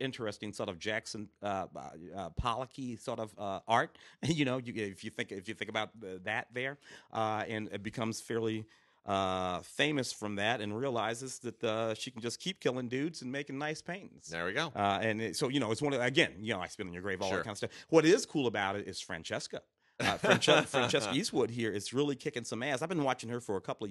interesting sort of Jackson uh, uh, uh, Pollocky sort of uh, art. you know, you, if you think if you think about that there, uh, and it becomes fairly uh, famous from that, and realizes that uh, she can just keep killing dudes and making nice paintings. There we go. Uh, and it, so you know, it's one of again, you know, I spit on your grave, all Sure. that kind of stuff. What is cool about it is Francesca. Uh, Frances- Francesca Eastwood here is really kicking some ass. I've been watching her for a couple of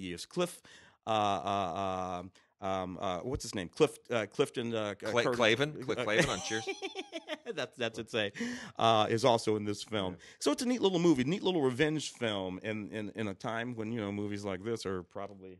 years. Cliff, uh, uh, um, uh, what's his name? Cliff, uh, Clifton, uh, Cla- Curtis- Clavin, Cliff uh, Clavin on Cheers. that's that's it. Say, uh, is also in this film. So it's a neat little movie, neat little revenge film, in in in a time when you know movies like this are probably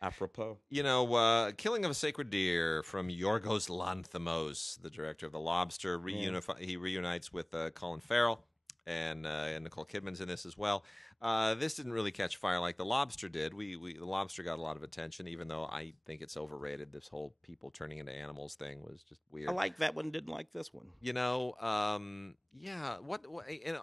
apropos. You know, uh, Killing of a Sacred Deer from Yorgos Lanthimos, the director of The Lobster. Yeah. Reunify, He reunites with uh, Colin Farrell and uh, and Nicole Kidman's in this as well. Uh, this didn't really catch fire like The Lobster did. We, we The Lobster got a lot of attention, even though I think it's overrated. This whole people turning into animals thing was just weird. I like that one. Didn't like this one. you know, um, yeah. What, what? And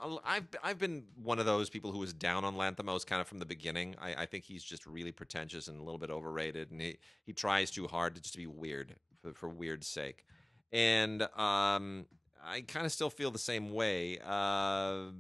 I've I've been one of those people who was down on Lanthimos kind of from the beginning. I, I think he's just really pretentious and a little bit overrated, and he he tries too hard to just be weird for, for weird's sake. And um, I kind of still feel the same way. Uh,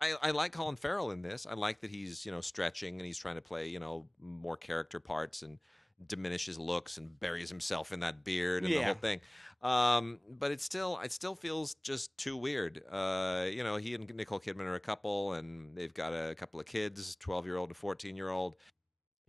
I, I like Colin Farrell in this. I like that he's you know stretching and he's trying to play you know more character parts and diminish his looks and buries himself in that beard and the whole thing. Um, but it still it still feels just too weird. Uh, you know, he and Nicole Kidman are a couple, and they've got a couple of kids, twelve year old and fourteen year old.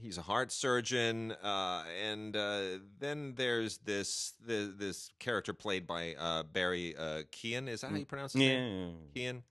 He's a heart surgeon, uh, and uh, then there's this the, this character played by uh, Barry uh, Keoghan. Is that how you pronounce his name? Yeah. Kean.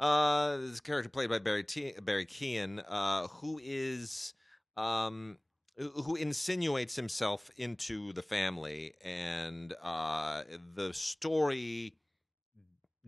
Uh, this character played by Barry T- Barry Kean, uh, who is um, who who insinuates himself into the family, and uh, the story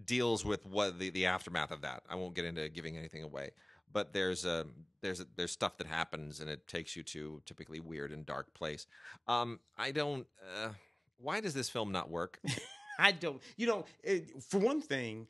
deals with what the, the aftermath of that. I won't get into giving anything away, but there's a there's there's stuff that happens, and it takes you to typically weird and dark place. Um, I don't. Uh, why does this film not work? I don't. You know, it, for one thing,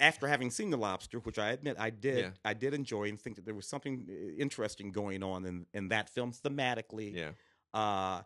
after having seen the lobster, which I admit I did, Yeah. I did enjoy and think that there was something uh, interesting going on in in that film thematically. yeah, Uh,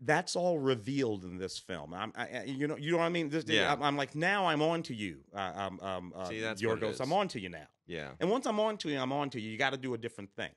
that's all revealed in this film. I'm, I, you know, you know what I mean. This, Yeah. I'm, I'm like, now I'm on to you. Uh, um, um, uh, See, that's what it Yorgos. I'm on to you now. yeah. And once I'm on to you, I'm on to you. You got to do a different thing.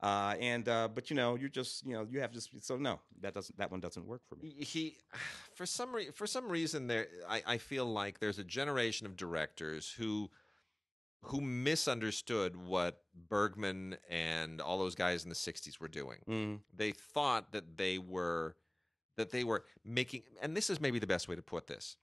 Uh, and uh, but you know, you're just you know, you have just so no, that doesn't that one doesn't work for me. he for some re- for some reason there I, I feel like there's a generation of directors who who misunderstood what Bergman and all those guys in the 60s were doing. Mm. They thought that they were that they were making and this is maybe the best way to put this.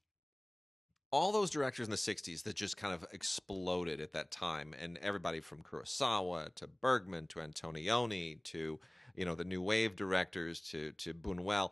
All those directors in the 60s that just kind of exploded at that time and everybody from Kurosawa to Bergman to Antonioni to you know the new wave directors to to Buñuel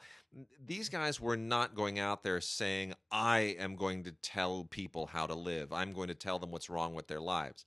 these guys were not going out there saying I am going to tell people how to live. I'm going to tell them what's wrong with their lives.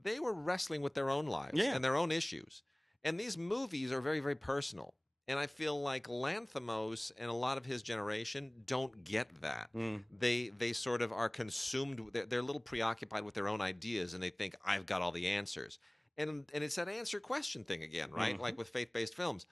They were wrestling with their own lives Yeah. and their own issues. And these movies are very very personal. And I feel like Lanthimos and a lot of his generation don't get that. Mm. They they sort of are consumed. They're, they're a little preoccupied with their own ideas, and they think I've got all the answers. And and it's that answer question thing again, right? Mhm. Like with faith based films.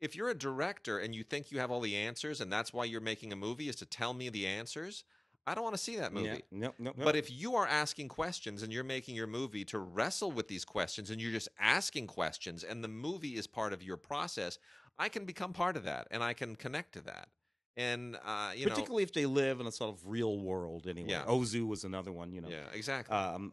If you're a director and you think you have all the answers, and that's why you're making a movie is to tell me the answers, I don't want to see that movie. Yeah. No, no, no. But if you are asking questions and you're making your movie to wrestle with these questions and you're just asking questions and the movie is part of your process, I can become part of that and I can connect to that. And uh, you know, particularly if they live in a sort of real world anyway. Yeah. Ozu was another one, you know. yeah, exactly. Um,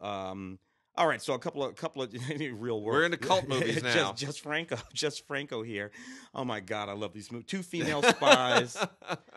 um, all right, so a couple of a couple of real world. We're into cult movies now. just, Jess Franco, Jess Franco here. Oh my God, I love these movies. Two female spies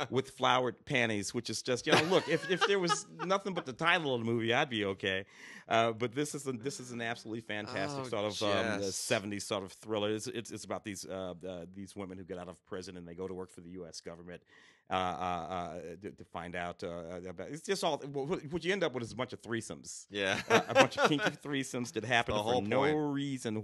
with flowered panties, which is just you know. Look, if, if there was nothing but the title of the movie, I'd be okay. Uh, but this is a, this is an absolutely fantastic Oh, sort of um, '70s sort of thriller. It's, it's it's about these uh, uh, these women who get out of prison and they go to work for the U.S. government uh, uh, uh, to, to find out uh, about. It's just all what you end up with is a bunch of threesomes yeah. uh, a bunch of kinky threesomes that happen for no reason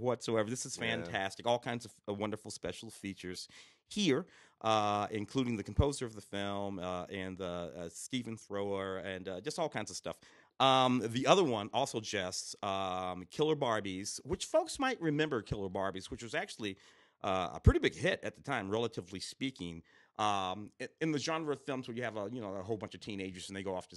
whatsoever. This is Yeah. fantastic. All kinds of uh, wonderful special features here, uh, including the composer of the film uh, and uh, uh, Stephen Thrower and uh, just all kinds of stuff. Um, the other one, also just um, Killer Barbys, which folks might remember Killer Barbys, which was actually uh, a pretty big hit at the time, relatively speaking. Um, in the genre of films where you have a you know a whole bunch of teenagers and they go off to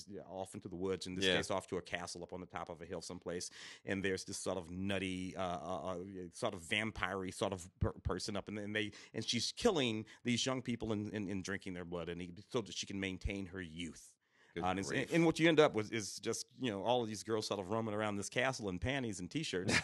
off into the woods, in this Yeah. case off to a castle up on the top of a hill someplace, and there's this sort of nutty, uh, uh, uh, sort of vampire sort of per- person up, and then they and she's killing these young people and, and, and drinking their blood, and he, so that she can maintain her youth. Uh, and, and what you end up with is just you know all of these girls sort of roaming around this castle in panties and t-shirts,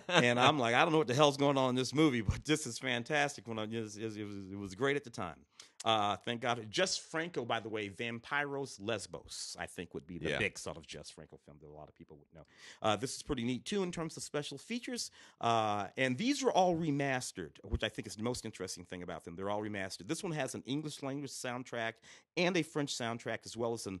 and I'm like, I don't know what the hell's going on in this movie, but this is fantastic. When I, it, was, it was great at the time. Uh, thank God. Jess Franco, by the way, Vampiros Lesbos, I think would be the Yeah. big sort of Jess Franco film that a lot of people would know. Uh, this is pretty neat too in terms of special features. Uh, and these are all remastered, which I think is the most interesting thing about them. They're all remastered. This one has an English language soundtrack and a French soundtrack, as well as an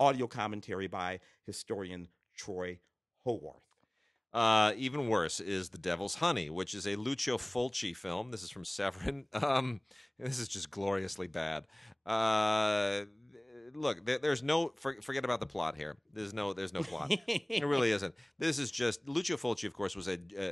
audio commentary by historian Troy Howarth. Uh, even worse is The Devil's Honey, which is a Lucio Fulci film. This is from Severin. Um, this is just gloriously bad. Uh, look, there, there's no for, forget about the plot here. There's no there's no plot. it really isn't. This is just Lucio Fulci, of course, was a a,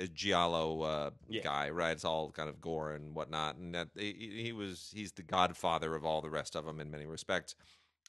a, a giallo uh, Yeah. guy, right? It's all kind of gore and whatnot, and that he, he was he's the godfather of all the rest of them in many respects.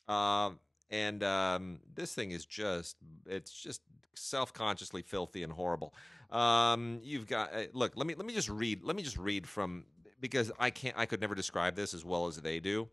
Um, and um, this thing is just it's just self-consciously filthy and horrible. Um, you've got uh, look. Let me let me just read. Let me just read from because I can't. I could never describe this as well as they do.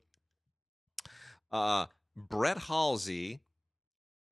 Uh, Brett Halsey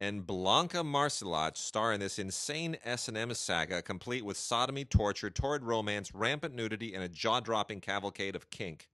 and Blanca Marsillach star in this insane S&M saga, complete with sodomy, torture, torrid romance, rampant nudity, and a jaw-dropping cavalcade of kink.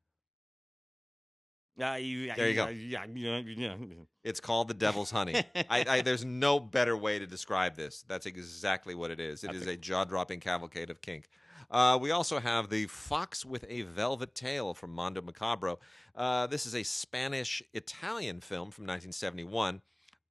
Uh, There you go. Yeah, yeah, yeah. It's called The Devil's Honey. I, I, there's no better way to describe this. That's exactly what it is. It is a jaw-dropping cavalcade of kink. Uh, we also have the Fox with a Velvet Tail from Mondo Macabro. Uh, this is a Spanish-Italian film from 1971.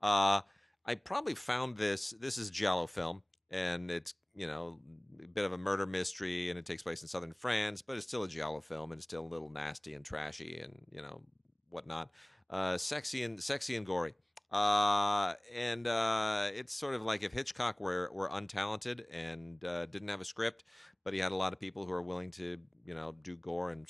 Uh, I probably found this. This is a giallo film, and it's you know a bit of a murder mystery, and it takes place in southern France, but it's still a giallo film, and it's still a little nasty and trashy, and you know whatnot. Uh, sexy and sexy and gory. Uh, and uh, it's sort of like if Hitchcock were were untalented and uh, didn't have a script, but he had a lot of people who are willing to you know do gore and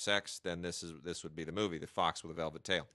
sex, then this is this would be the movie, The Fox with a Velvet Tail.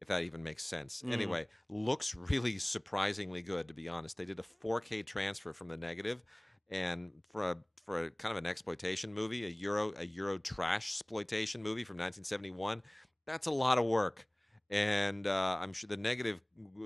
If that even makes sense. Mm. Anyway, looks really surprisingly good to be honest. They did a 4K transfer from the negative, and for a for a kind of an exploitation movie, a Euro a Euro trash exploitation movie from 1971, that's a lot of work. And uh, I'm sure the negative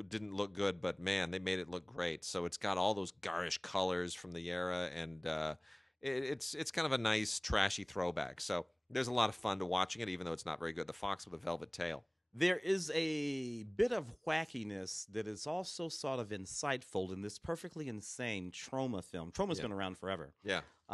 didn't look good, but man, they made it look great. So it's got all those garish colors from the era, and uh, it, it's it's kind of a nice trashy throwback. So there's a lot of fun to watching it, even though it's not very good. The Fox with a Velvet Tail. There is a bit of wackiness that is also sort of insightful in this perfectly insane Troma film. Troma's Yeah. been around forever. Yeah. Uh,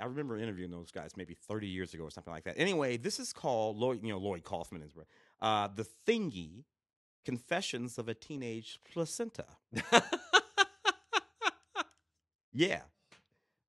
I- remember interviewing those guys maybe 30 years ago or something like that. Anyway, this is called Lloyd, you know, Lloyd Kaufman is uh, the Thingy: Confessions of a Teenage Placenta. Yeah.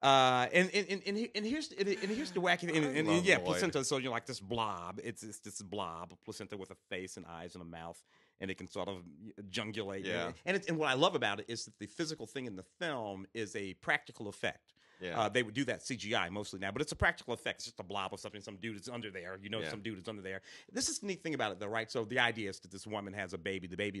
Uh, and, and, and, and, here's and, and here's the wacky thing. And, and- and yeah, Lloyd. placenta. So you're like this blob. It's it's this blob, a placenta with a face and eyes and a mouth, and it can sort of jungulate. Yeah. And it's, and what I love about it is that the physical thing in the film is a practical effect. Yeah. Uh, they would do that CGI mostly now, but it's a practical effect. It's just a blob of something. Some dude is under there. You know, Yeah. some dude is under there. This is the neat thing about it, though, right? So the idea is that this woman has a baby. The baby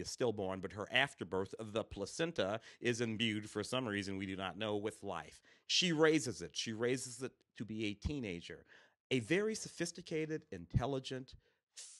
is stillborn, but her afterbirth, the placenta, is imbued for some reason we do not know with life. She raises it. She raises it to be a teenager, a very sophisticated, intelligent,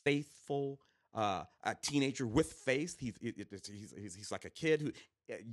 faithful. Uh, a teenager with faith. He's, it- it- it's- he's, he's, he's like a kid who,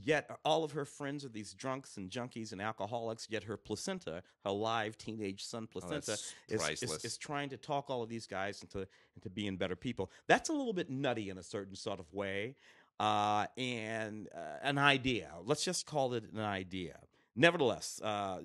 yet all of her friends are these drunks and junkies and alcoholics. Yet her placenta, her live teenage son Oh, placenta, that's is, is, is trying to talk all of these guys into into being better people. That's a little bit nutty in a certain sort of way, uh, and uh, an idea. Let's just call it an idea. Nevertheless, uh,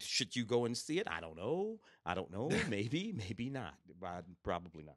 should you go and see it? I don't know. I don't know. Maybe, maybe not. But probably not.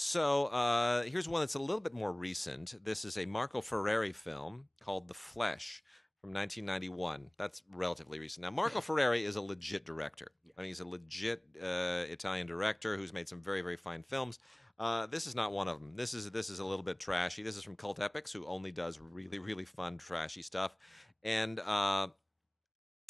So uh, here's one that's a little bit more recent. This is a Marco Ferreri film called The Flesh from 1991. That's relatively recent. Now, Marco Ferreri is a legit director. I mean, he's a legit uh, Italian director who's made some very, very fine films. Uh, this is not one of them. This is this is a little bit trashy. This is from Cult Epics, who only does really, really fun, trashy stuff, and uh,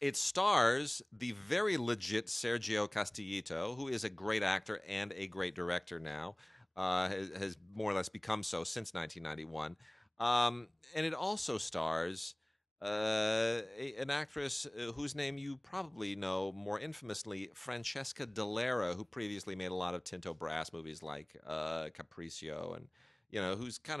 it stars the very legit Sergio Castellitto, who is a great actor and a great director now uh, has, has more or less become so since 1991. Um, and it also stars uh, a, an actress uh, whose name you probably know more infamously, Francesca Dellera, who previously made a lot of Tinto Brass movies like uh, Capriccio, and you know, who's kind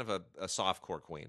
of a, a softcore queen.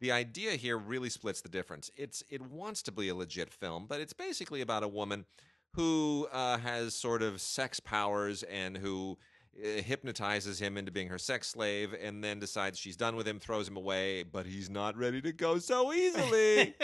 The idea here really splits the difference. It's it wants to be a legit film, but it's basically about a woman who uh, has sort of sex powers and who hypnotizes him into being her sex slave and then decides she's done with him, throws him away, but he's not ready to go so easily.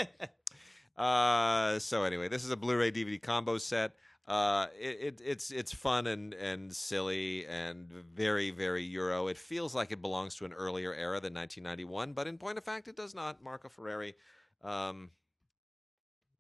uh, so anyway, this is a Blu-ray DVD combo set. Uh, it, it, it's it's fun and and silly and very very Euro. It feels like it belongs to an earlier era than 1991, but in point of fact, it does not. Marco Ferreri, um,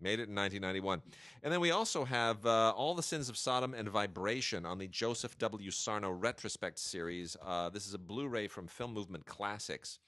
Made it in 1991. And then we also have uh, All the Sins of Sodom and Vibration on the Joseph W. Sarno Retrospect series. Uh, this is a Blu ray from Film Movement Classics.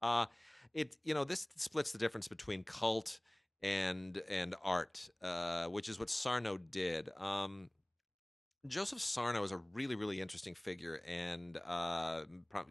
Uh, it you know this splits the difference between cult and and art, uh, which is what Sarno did. Um, Joseph Sarno is a really really interesting figure, and uh,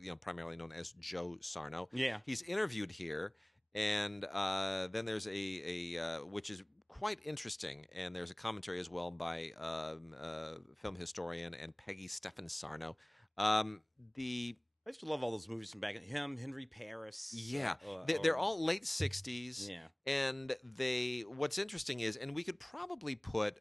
you know primarily known as Joe Sarno. Yeah. He's interviewed here, and uh, then there's a a uh, which is quite interesting, and there's a commentary as well by um, uh, film historian and Peggy Stephan Sarno. Um, the I used to love all those movies from back in him, Henry Paris. yeah, uh, they, they're uh, all late '60s, Yeah. and they. What's interesting is, and we could probably put,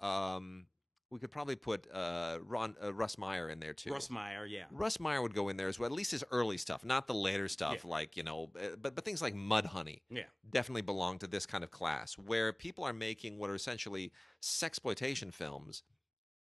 um, we could probably put uh, Ron uh, Russ Meyer in there too. Russ Meyer, yeah. Russ Meyer would go in there as well. At least his early stuff, not the later stuff, like you know, uh, but but things like Mudhoney, Yeah. definitely belong to this kind of class where people are making what are essentially sexploitation films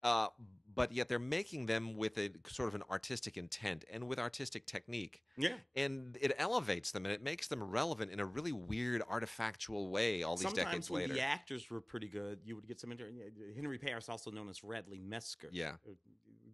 uh, but yet they're making them with a sort of an artistic intent and with artistic technique Yeah. and it elevates them and it makes them relevant in a really weird artifactual way all these Sometimes decades when later the actors were pretty good, you would get some. Inter- Henry Paris, also known as Radley Metzger. Yeah. Uh,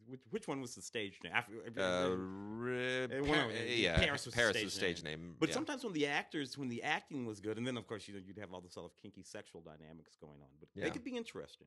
Which, which one was the stage name? Uh, uh, Uh, Par- yeah, Paris was the stage was stage name. But yeah. sometimes when the actors, when the acting was good, and then of course you know you'd have all the sort of kinky sexual dynamics going on, but Yeah. they could be interesting.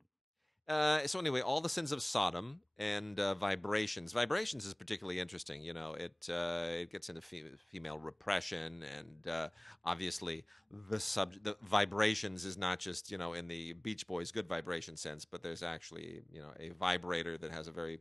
Uh, so anyway, all the sins of Sodom and uh, vibrations. Vibrations is particularly interesting. You know, it uh, it gets into fe- female repression, and uh, obviously the sub the vibrations is not just you know in the Beach Boys good vibration sense, but there's actually you know a vibrator that has a very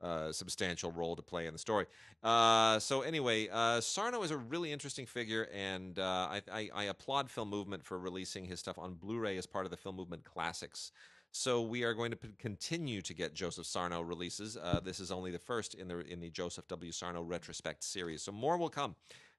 uh, substantial role to play in the story. Uh, so anyway, Sarno is a really interesting figure, and I, I, I applaud Film Movement for releasing his stuff on Blu-ray as part of the Film Movement Classics. So we are going to p- continue to get Joseph Sarno releases. Uh, this is only the first in the in the Joseph W. Sarno retrospect series. So more will come.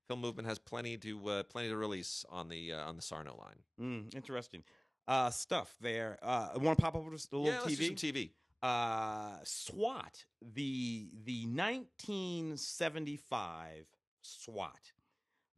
Film Movement has plenty to uh, plenty to release on the uh, on the Sarno line. Mm, interesting uh, stuff there. Uh, Want to pop over to the little yeah, TV? TV. uh, SWAT, the the 1975 SWAT,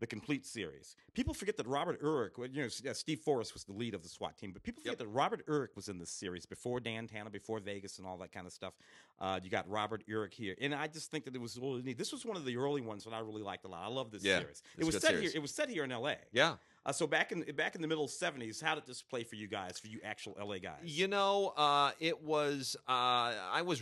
the complete series. People forget that Robert Urich, you know, Steve Forrest was the lead of the SWAT team, but people forget Yep. that Robert Urich was in this series before Dan Tanner, before Vegas, and all that kind of stuff. Uh, you got Robert Urich here, and I just think that it was really neat. This was one of the early ones that I really liked a lot. I love this Yeah, series. It was set series. here. It was set here in L.A. Yeah. Uh, so back in back in the middle '70s, how did this play for you guys? For you actual LA guys? You know, uh, it was. Uh, I was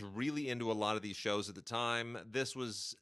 really into a lot of these shows at the time. This was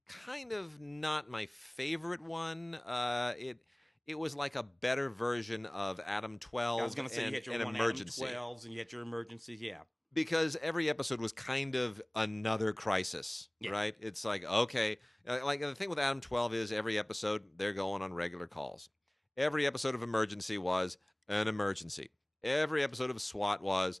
kind of not my favorite one. Uh, it it was like a better version of Adam Twelve. I was going to say and, you had your one emergency Adam 12s and you had your emergencies. Yeah. because every episode was kind of another crisis, Yeah. right? It's like okay, uh, like the thing with Adam Twelve is every episode they're going on regular calls. Every episode of Emergency was an emergency. Every episode of SWAT was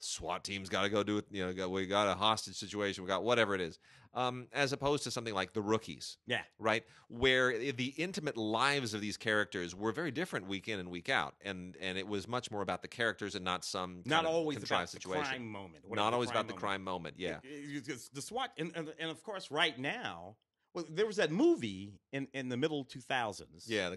SWAT team's got to go do it. You know, got- we got a hostage situation. We got whatever it is. Um, as opposed to something like The Rookies, Yeah. right, where the intimate lives of these characters were very different week in and week out, and and it was much more about the characters and not some Not always about situation. the crime moment. Not always about the crime moment. Yeah. It- it- the SWAT, and, and, and of course, right now, well, there was that movie in, in the middle 2000s. Yeah, the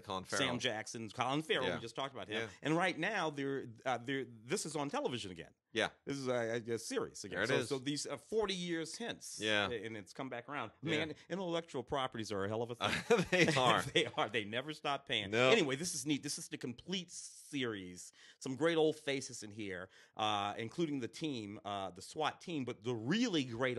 Colin Farrell. Sam Jackson, Colin Farrell. Yeah. We just talked about him. Yeah. And right now, they're, uh, they're, this is on television again. Yeah. This is a, a, series again. There it so, is. so these uh, 40 years hence. Yeah. And it's come back around. Yeah. Man, intellectual properties are a hell of a thing. they are. they are. They never stop paying. No. Anyway, this is neat. This is the complete series. Some great old faces in here, uh, including the team, uh, the SWAT team. But the really great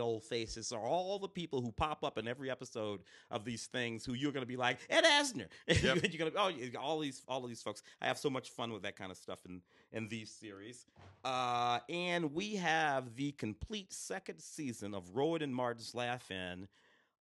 old faces are all the people who pop up in every episode of these things. Who you're going to be like Ed Asner. Yep. you're going to oh all these all of these folks. I have so much fun with that kind of stuff in in these series. Uh, and we have the complete second season of Rowan and Martin's Laugh In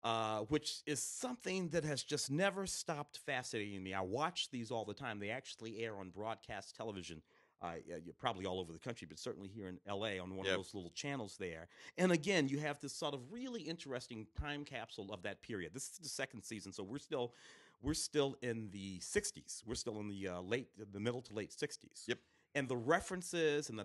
uh, which is something that has just never stopped fascinating me. I watch these all the time. They actually air on broadcast television. Uh, probably all over the country, but certainly here in LA on one Yep. of those little channels there. And again, you have this sort of really interesting time capsule of that period. This is the second season, so we're still we're still in the 60s. We're still in the uh, late, the middle to late 60s. Yep. And the references and the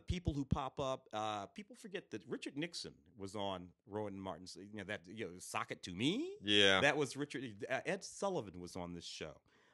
people who pop up, uh, people forget that Richard Nixon was on Rowan and Martin's. You know that you know, sock it to me. Yeah. That was Richard. Uh, Ed Sullivan was on this show.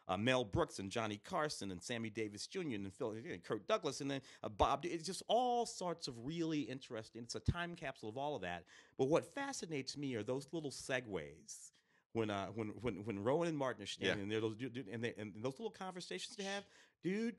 uh, Mel Brooks and Johnny Carson and Sammy Davis Jr. and Phil and Kirk Douglas and then uh, Bob. It's just all sorts of really interesting. It's a time capsule of all of that. But what fascinates me are those little segues. When, uh, when when when Rowan and Martin are Yeah. standing there, those dude, and, they, and those little conversations they have, dude,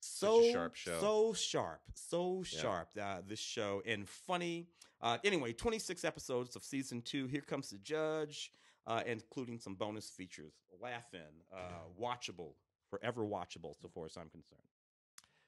so sharp show. so sharp, so Yeah. sharp. Uh, this show and funny. Uh, anyway, 26 episodes of season two. Here comes the judge, uh, including some bonus features. Laughing, uh, watchable, forever watchable, so far as I'm concerned.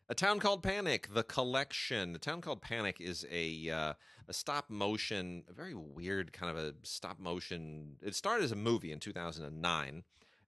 A Town Called Panic, The Collection. A Town Called Panic is a uh, a stop motion, a very weird kind of a stop motion. It started as a movie in 2009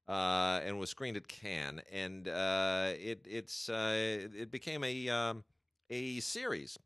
uh, and was screened at Cannes, and uh, it it's uh, it became a um, a series.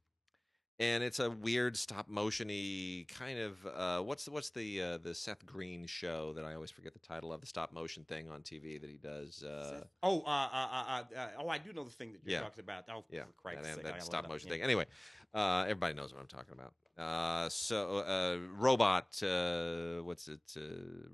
And it's a weird stop motiony kind of uh, what's the, what's the uh, the Seth Green show that I always forget the title of the stop motion thing on TV that he does. Uh, oh, uh, uh, uh, uh, oh, I do know the thing that you're Yeah. talking about. Oh, yeah, for Christ's that, sake, that stop motion yeah. thing. Anyway, uh, everybody knows what I'm talking about. Uh, so, uh, robot, uh, what's it? Uh,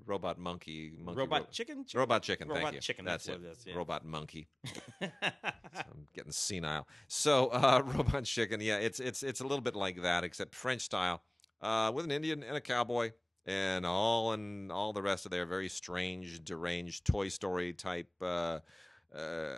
robot monkey, monkey Robot ro- chicken, chicken? robot chicken. Robot thank you. chicken, That's, that's it. is, yeah. Robot monkey. I'm getting senile. So, uh, robot chicken. Yeah, it's it's it's a little bit like that, except French style, uh, with an Indian and a cowboy. And all and all the rest of their very strange, deranged Toy Story type uh, uh,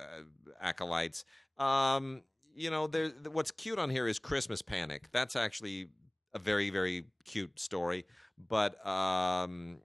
acolytes. Um, you know, there. What's cute on here is Christmas Panic. That's actually a very, very cute story. But um,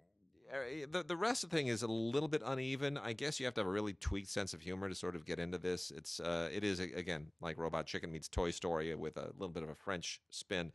eh, the the rest of the thing is a little bit uneven. I guess you have to have a really tweaked sense of humor to sort of get into this. It's uh, it is again like Robot Chicken meets Toy Story with a little bit of a French spin.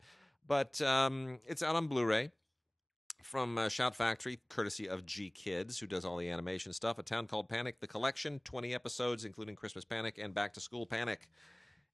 But um, it's out on Blu-ray from uh, Shout Factory, courtesy of GKIDS, who does all the animation stuff. A Town Called Panic, the collection, 20 episodes, including Christmas Panic and Back to School Panic.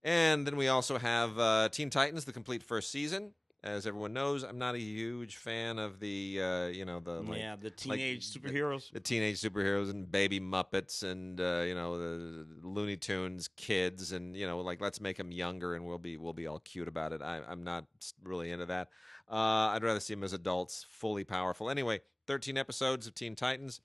And then we also have uh, Teen Titans, the complete first season. As everyone knows, I'm not a huge fan of the, uh, you know, the like, yeah, the teenage the- superheroes. the teenage superheroes and baby Muppets and uh, you know the Looney Tunes kids and you know like let's make them younger and we'll be we'll be all cute about it. I, I'm not really into that. Uh, I'd rather see them as adults, fully powerful. Anyway, 13 episodes of Teen Titans,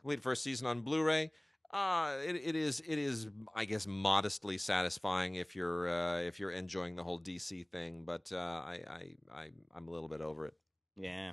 complete first season on Blu-ray. Uh, it, it is it is I guess modestly satisfying if you're uh, if you're enjoying the whole DC thing, but uh, I, I I I'm a little bit over it. Yeah.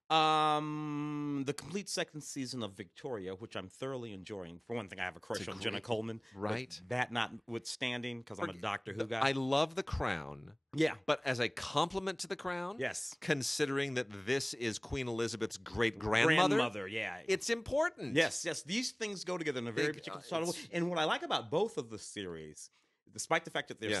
Um, the complete second season of Victoria, which I'm thoroughly enjoying. For one thing, I have a crush on Jenna Coleman. right. That notwithstanding, because I'm a Doctor Who guy. I love The Crown. yeah. But as a compliment to the crown, Yes. considering that this is Queen Elizabeth's great grandmother, Grandmother. Yeah. it's important. Yes, yes. These things go together in a very Big, particular uh, sort of way. And what I like about both of the series, despite the fact that they're Yeah.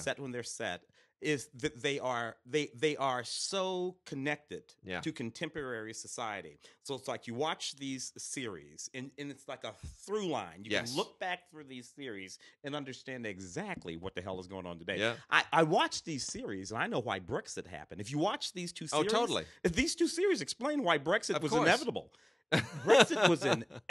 set when they're set, is that they are they they are so connected Yeah. to contemporary society. So it's like you watch these series and, and it's like a through line. You Yes. can look back through these series and understand exactly what the hell is going on today. Yeah. I, I watched these series and I know why Brexit happened. If you watch these two Oh, series, oh, totally. these two series explain why Brexit Of was course. inevitable. Brexit was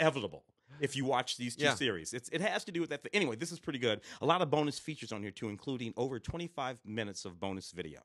inevitable if you watch these two Yeah. series. It's, it has to do with that. Anyway, this is pretty good. A lot of bonus features on here too, including over 25 minutes of bonus video.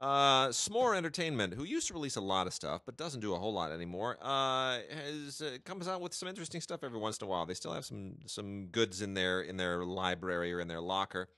Uh, S'more Entertainment, who used to release a lot of stuff but doesn't do a whole lot anymore, uh, has uh, comes out with some interesting stuff every once in a while. They still have some some goods in their in their library or in their locker,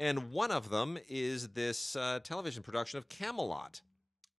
and one of them is this uh, television production of Camelot.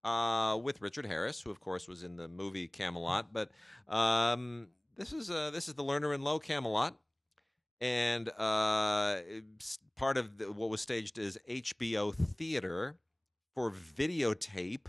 Uh, with Richard Harris, who of course was in the movie Camelot, but um, this is uh, this is the Lerner and Loewe Camelot, and uh, part of the, what was staged as HBO theater for videotape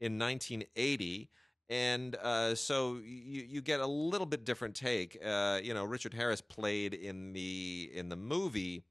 in 1980 and uh, so you you get a little bit different take. Uh, you know richard harris played in the in the movie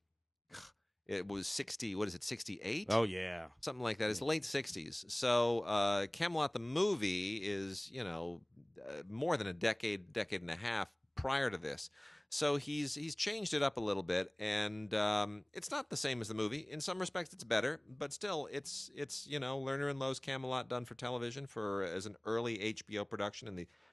it was 60 what is it 68 Oh yeah. something like that it's late 60s so uh, camelot the movie is you know uh, more than a decade decade and a half prior to this so he's he's changed it up a little bit, and um, it's not the same as the movie. In some respects, it's better, but still, it's it's you know Lerner and Loewe's Camelot done for television for as an early HBO production in the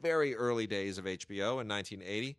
very early days of HBO in 1980.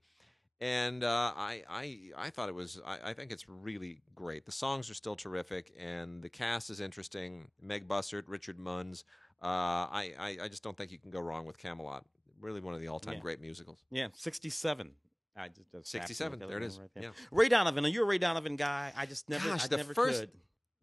And uh, I, I I thought it was I, I think it's really great. The songs are still terrific, and the cast is interesting. Meg Bussert, Richard Muenz. Uh, I, I I just don't think you can go wrong with Camelot. really one of the all-time Yeah. great musicals. Yeah, 67. I just, just 67, there it is. right there. Yeah. Ray Donovan, are you a Ray Donovan guy? I just never, Gosh, I the never first- could.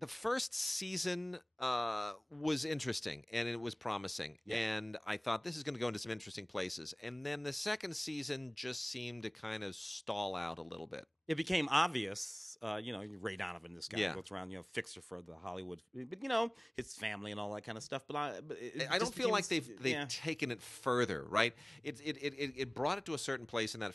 The first season uh, was interesting and it was promising Yeah. and i thought this is going to go into some interesting places and then the second season just seemed to kind of stall out a little bit It became obvious, uh, you know, Ray Donovan, this guy Yeah. goes around, you know, fixer for the Hollywood, but you know, his family and all that kind of stuff. But I, but it i don't feel like they've they've yeah. taken it further right it it, it it it brought it to a certain place in that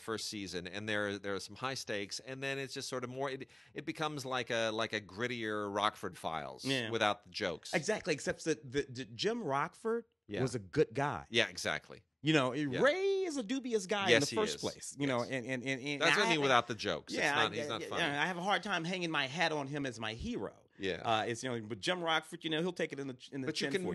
first season and there there are some high stakes and then it's just sort of more it, it becomes like a like a grittier rockford files Yeah. without the jokes exactly, except that the, the Jim Rockford Yeah. was a good guy. yeah exactly You know, Ray is a dubious guy in Yes, the he first is. place. You know, and and and, and that's what i I- mean without the jokes Yeah, it's not, I, he's not yeah, funny I have a hard time hanging my hat on him as my hero. yeah Uh, it's you know, but Jim Rockford, you know, he'll take it in the in the But you can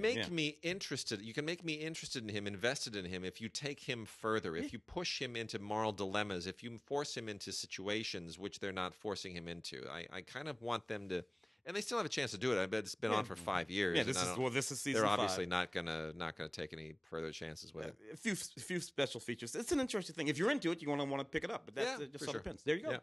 make yeah. me interested. You can make me interested in him, invested in him, if you take him further, if you push him into moral dilemmas, if you force him into situations which they're not forcing him into. I, I kind of want them to, and they still have a chance to do it. I bet it's been Yeah. on for five years. Yeah, this is well, this is season they're five. obviously not gonna not gonna take any further chances with it. a few a few special features. It's an interesting thing. If you're into it, you want to want to pick it up. But that's Yeah, uh, just sure. depends. There you go. Yeah.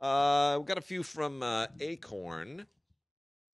Uh, we got a few from uh, Acorn,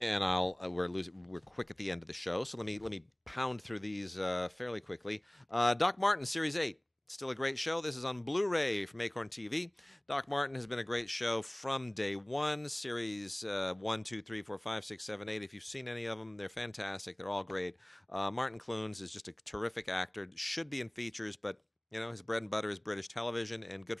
and I'll uh, we're losing, we're quick at the end of the show, so let me let me pound through these uh, fairly quickly. Uh, Doc Martin, Series Eight, still a great show. This is on Blu-ray from Acorn TV. Doc Martin has been a great show from day one. Series uh, one, two, three, four, five, six, seven, eight. If you've seen any of them, they're fantastic. They're all great. Uh, Martin Clunes is just a terrific actor. Should be in features, but you know, his bread and butter is British television, and good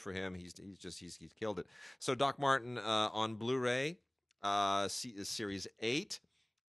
for him. He's he's just he's he's killed it. So Doc Martin uh, on Blu-ray, uh, se- series eight,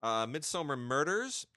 uh, Midsomer Murders,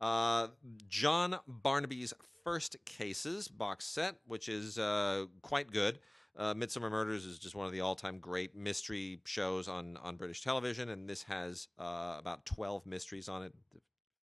uh, John Barnaby's First Cases box set, which is uh, quite good. Uh, Midsomer Murders is just one of the all-time great mystery shows on on British television, and this has uh, about twelve mysteries on it,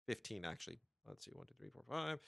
fifteen actually. Let's see, one, two, three, four, five.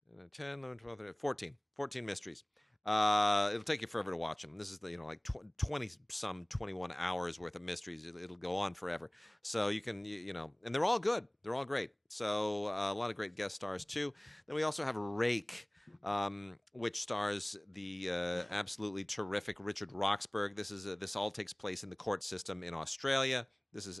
And then 10, 11, 12, 13, 14. 14 mysteries. Uh, it'll take you forever to watch them. This is the, you know like tw- 20 some 21 hours worth of mysteries. It, it'll go on forever. So you can you, you know, and they're all good. They're all great. So uh, a lot of great guest stars too. Then we also have Rake. Um, which stars the uh, absolutely terrific Richard Roxburgh. This is a, this all takes place in the court system in Australia. This is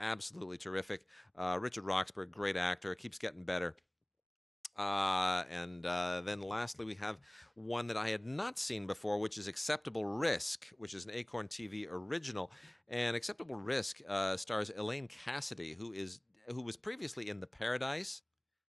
absolutely terrific. Uh, Richard Roxburgh, great actor, keeps getting better. Uh, and uh, then lastly, we have one that I had not seen before, which is Acceptable Risk, which is an Acorn TV original. And Acceptable Risk uh, stars Elaine Cassidy, who is who was previously in The Paradise.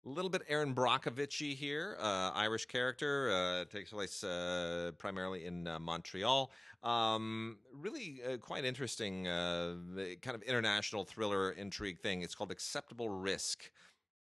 A little bit Erin Brockovich here, uh, Irish character, uh, takes place uh, primarily in Montreal. Um, really quite interesting, kind of international thriller intrigue thing. It's called Acceptable Risk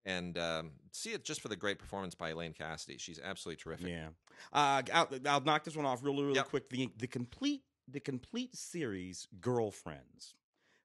and um, see it just for the great performance by Elaine Cassidy. She's absolutely terrific. Yeah. Uh, I'll, I'll knock this one off really, really Yep. quick. The the complete the complete series, Girlfriends.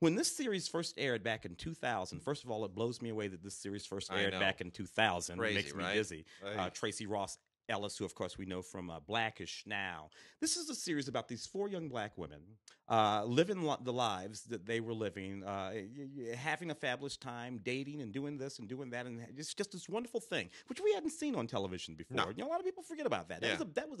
When this series first aired back in 2000, first of all, it blows me away that this series first aired back in 2000. Crazy, it makes me right? dizzy. Uh, Tracy Ross Ellis, who of course we know from uh, Blackish now. This is a series about these four young black women uh, living lo- the lives that they were living, uh, y- y- having a fabulous time, dating and doing this and doing that, and it's just this wonderful thing, which we hadn't seen on television before. No. You know, a lot of people forget about that. That Yeah. was a that was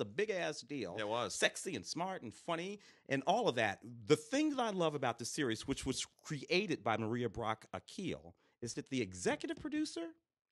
a big ass deal. It was. sexy and smart and funny and all of that. The thing that I love about the series, which was created by Mara Brock Akil, is that the executive producer,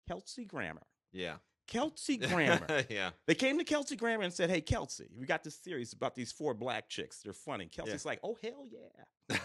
Kelsey Grammer. Yeah. Kelsey Grammer. yeah. They came to Kelsey Grammer and said, "Hey, Kelsey, we got this series about these four black chicks. They're funny." Kelsey's like, "Oh hell yeah,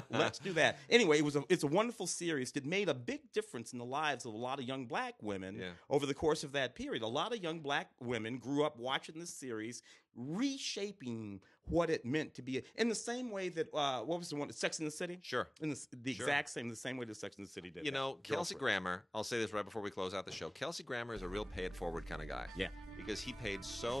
let's do that." Anyway, it was a it's a wonderful series that made a big difference in the lives of a lot of young black women Yeah. over the course of that period. A lot of young black women grew up watching this series, reshaping what it meant to be in the same way that uh, what was the one, Sex in the City? Sure. In the, the Sure. exact same, the same way that Sex in the City did. You know, Kelsey Girlfriend. Grammer, I'll say this right before we close out the show. Kelsey Grammer is a real pay it forward kind of guy. Yeah. Because he paid so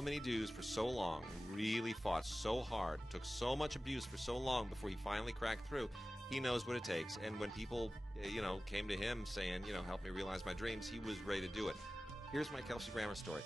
many dues for so long, really fought so hard, took so much abuse for so long before he finally cracked through. He knows what it takes. And when people, uh, you know, came to him saying, you know, help me realize my dreams, he was ready to do it. Here's my Kelsey Grammer story.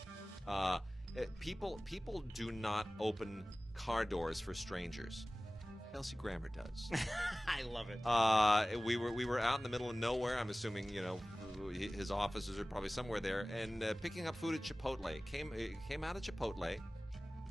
Uh, uh, people, people do not open car doors for strangers. Kelsey Grammer does. I love it. Uh, we were we were out in the middle of nowhere. I'm assuming you know his offices are probably somewhere there, and uh, picking up food at Chipotle. Came came out of Chipotle,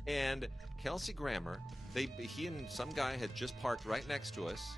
and Kelsey Grammer. They he and some guy had just parked right next to us,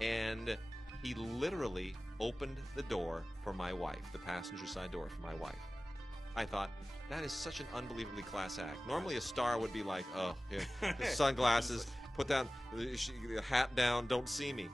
and he literally opened the door for my wife, the passenger side door for my wife. I thought that is such an unbelievably class act. Normally, a star would be like, "Oh, here, sunglasses, put down the hat down, don't see me."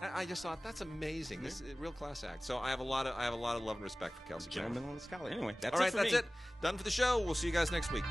I I just thought that's amazing. This is a real class act. So I have a lot of I have a lot of love and respect for Kelsey. Grammer. Gentlemen on the scholar. Anyway, that's All right, it that's me. it. Done for the show. We'll see you guys next week.